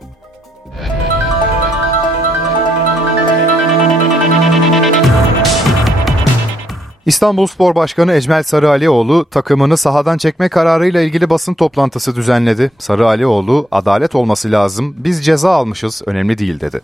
İstanbul Spor Başkanı Ecmel Sarıalioğlu takımını sahadan çekme kararıyla ilgili basın toplantısı düzenledi. Sarıalioğlu adalet olması lazım biz ceza almışız önemli değil dedi.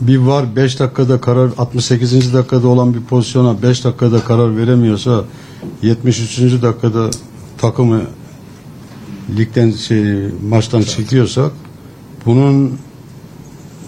Bir var 5 dakikada karar 68. dakikada olan bir pozisyona 5 dakikada karar veremiyorsa 73. dakikada takımı ligden şey, maçtan çekiyorsak bunun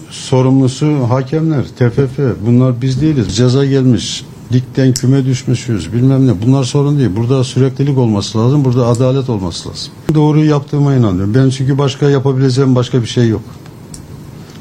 sorumlusu hakemler, TFF. Bunlar biz değiliz. Ceza gelmiş ligden küme düşmüşüz bilmem ne bunlar sorun değil. Burada süreklilik olması lazım. Burada adalet olması lazım. Doğru yaptığıma inanıyorum. Ben çünkü başka yapabileceğim başka bir şey yok.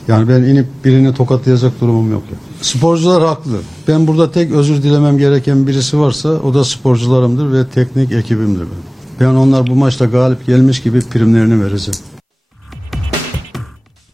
Yani ben inip birini tokatlayacak durumum yok. Yani. Sporcular haklı. Ben burada tek özür dilemem gereken birisi varsa o da sporcularımdır ve teknik ekibimdir Ben onlar bu maçta galip gelmiş gibi primlerini vereceğim.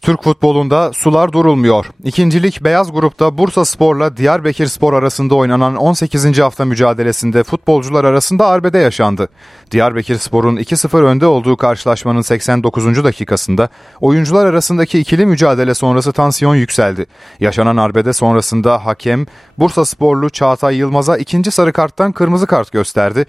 Türk futbolunda sular durulmuyor. İkincilik beyaz grupta Bursa Spor'la Diyarbakır Spor arasında oynanan 18. hafta mücadelesinde futbolcular arasında arbede yaşandı. Diyarbakır Spor'un 2-0 önde olduğu karşılaşmanın 89. dakikasında oyuncular arasındaki ikili mücadele sonrası tansiyon yükseldi. Yaşanan arbede sonrasında hakem Bursa Sporlu Çağatay Yılmaz'a ikinci sarı karttan kırmızı kart gösterdi.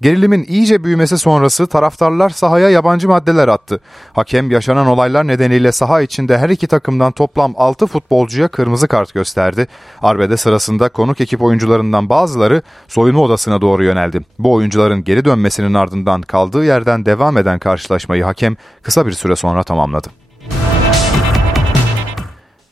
Gerilimin iyice büyümesi sonrası taraftarlar sahaya yabancı maddeler attı. Hakem yaşanan olaylar nedeniyle saha içinde de her iki takımdan toplam 6 futbolcuya kırmızı kart gösterdi. Arbede sırasında konuk ekip oyuncularından bazıları soyunma odasına doğru yöneldi. Bu oyuncuların geri dönmesinin ardından kaldığı yerden devam eden karşılaşmayı hakem kısa bir süre sonra tamamladı.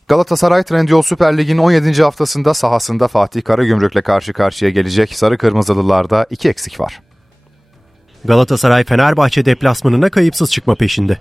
Galatasaray Trendyol Süper Lig'in 17. haftasında sahasında Fatih Karagümrük'le karşı karşıya gelecek Sarı Kırmızılılarda iki eksik var. Galatasaray Fenerbahçe deplasmanına kayıpsız çıkma peşinde.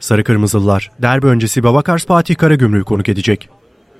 Sarı Kırmızılılar derbi öncesi Babakars Fatih Karagümrük'ü konuk edecek.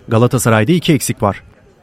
Galatasaray'da iki eksik var.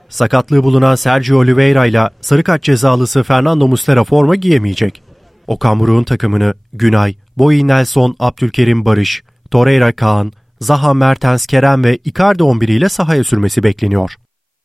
Sakatlığı bulunan Sergio Oliveira ile sarı kart cezalısı Fernando Muslera forma giyemeyecek. Okan Buruk'un takımını Günay, Boyi Nelson, Abdülkerim Barış, Torreira Kaan, Zaha Mertens Kerem ve Icardi 11 ile sahaya sürmesi bekleniyor.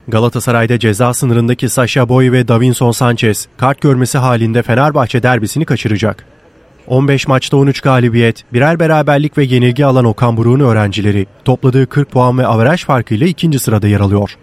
Galatasaray'da ceza sınırındaki Sasha Boy ve Davinson Sanchez kart görmesi halinde Fenerbahçe derbisini kaçıracak. 15 maçta 13 galibiyet, birer beraberlik ve yenilgi alan Okan Buruk'un öğrencileri topladığı 40 puan ve averaj farkıyla ikinci sırada yer alıyor.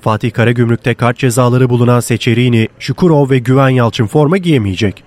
Fatih Karagümrük'te kart cezaları bulunan Seçerini, Şukurov ve Güven Yalçın forma giyemeyecek.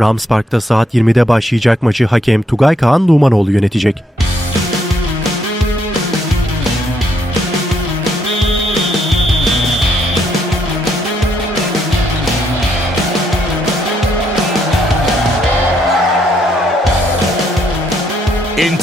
Rams Park'ta saat 20'de başlayacak maçı hakem Tugay Kaan Numanoğlu yönetecek.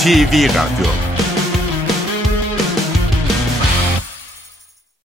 NTV Radyo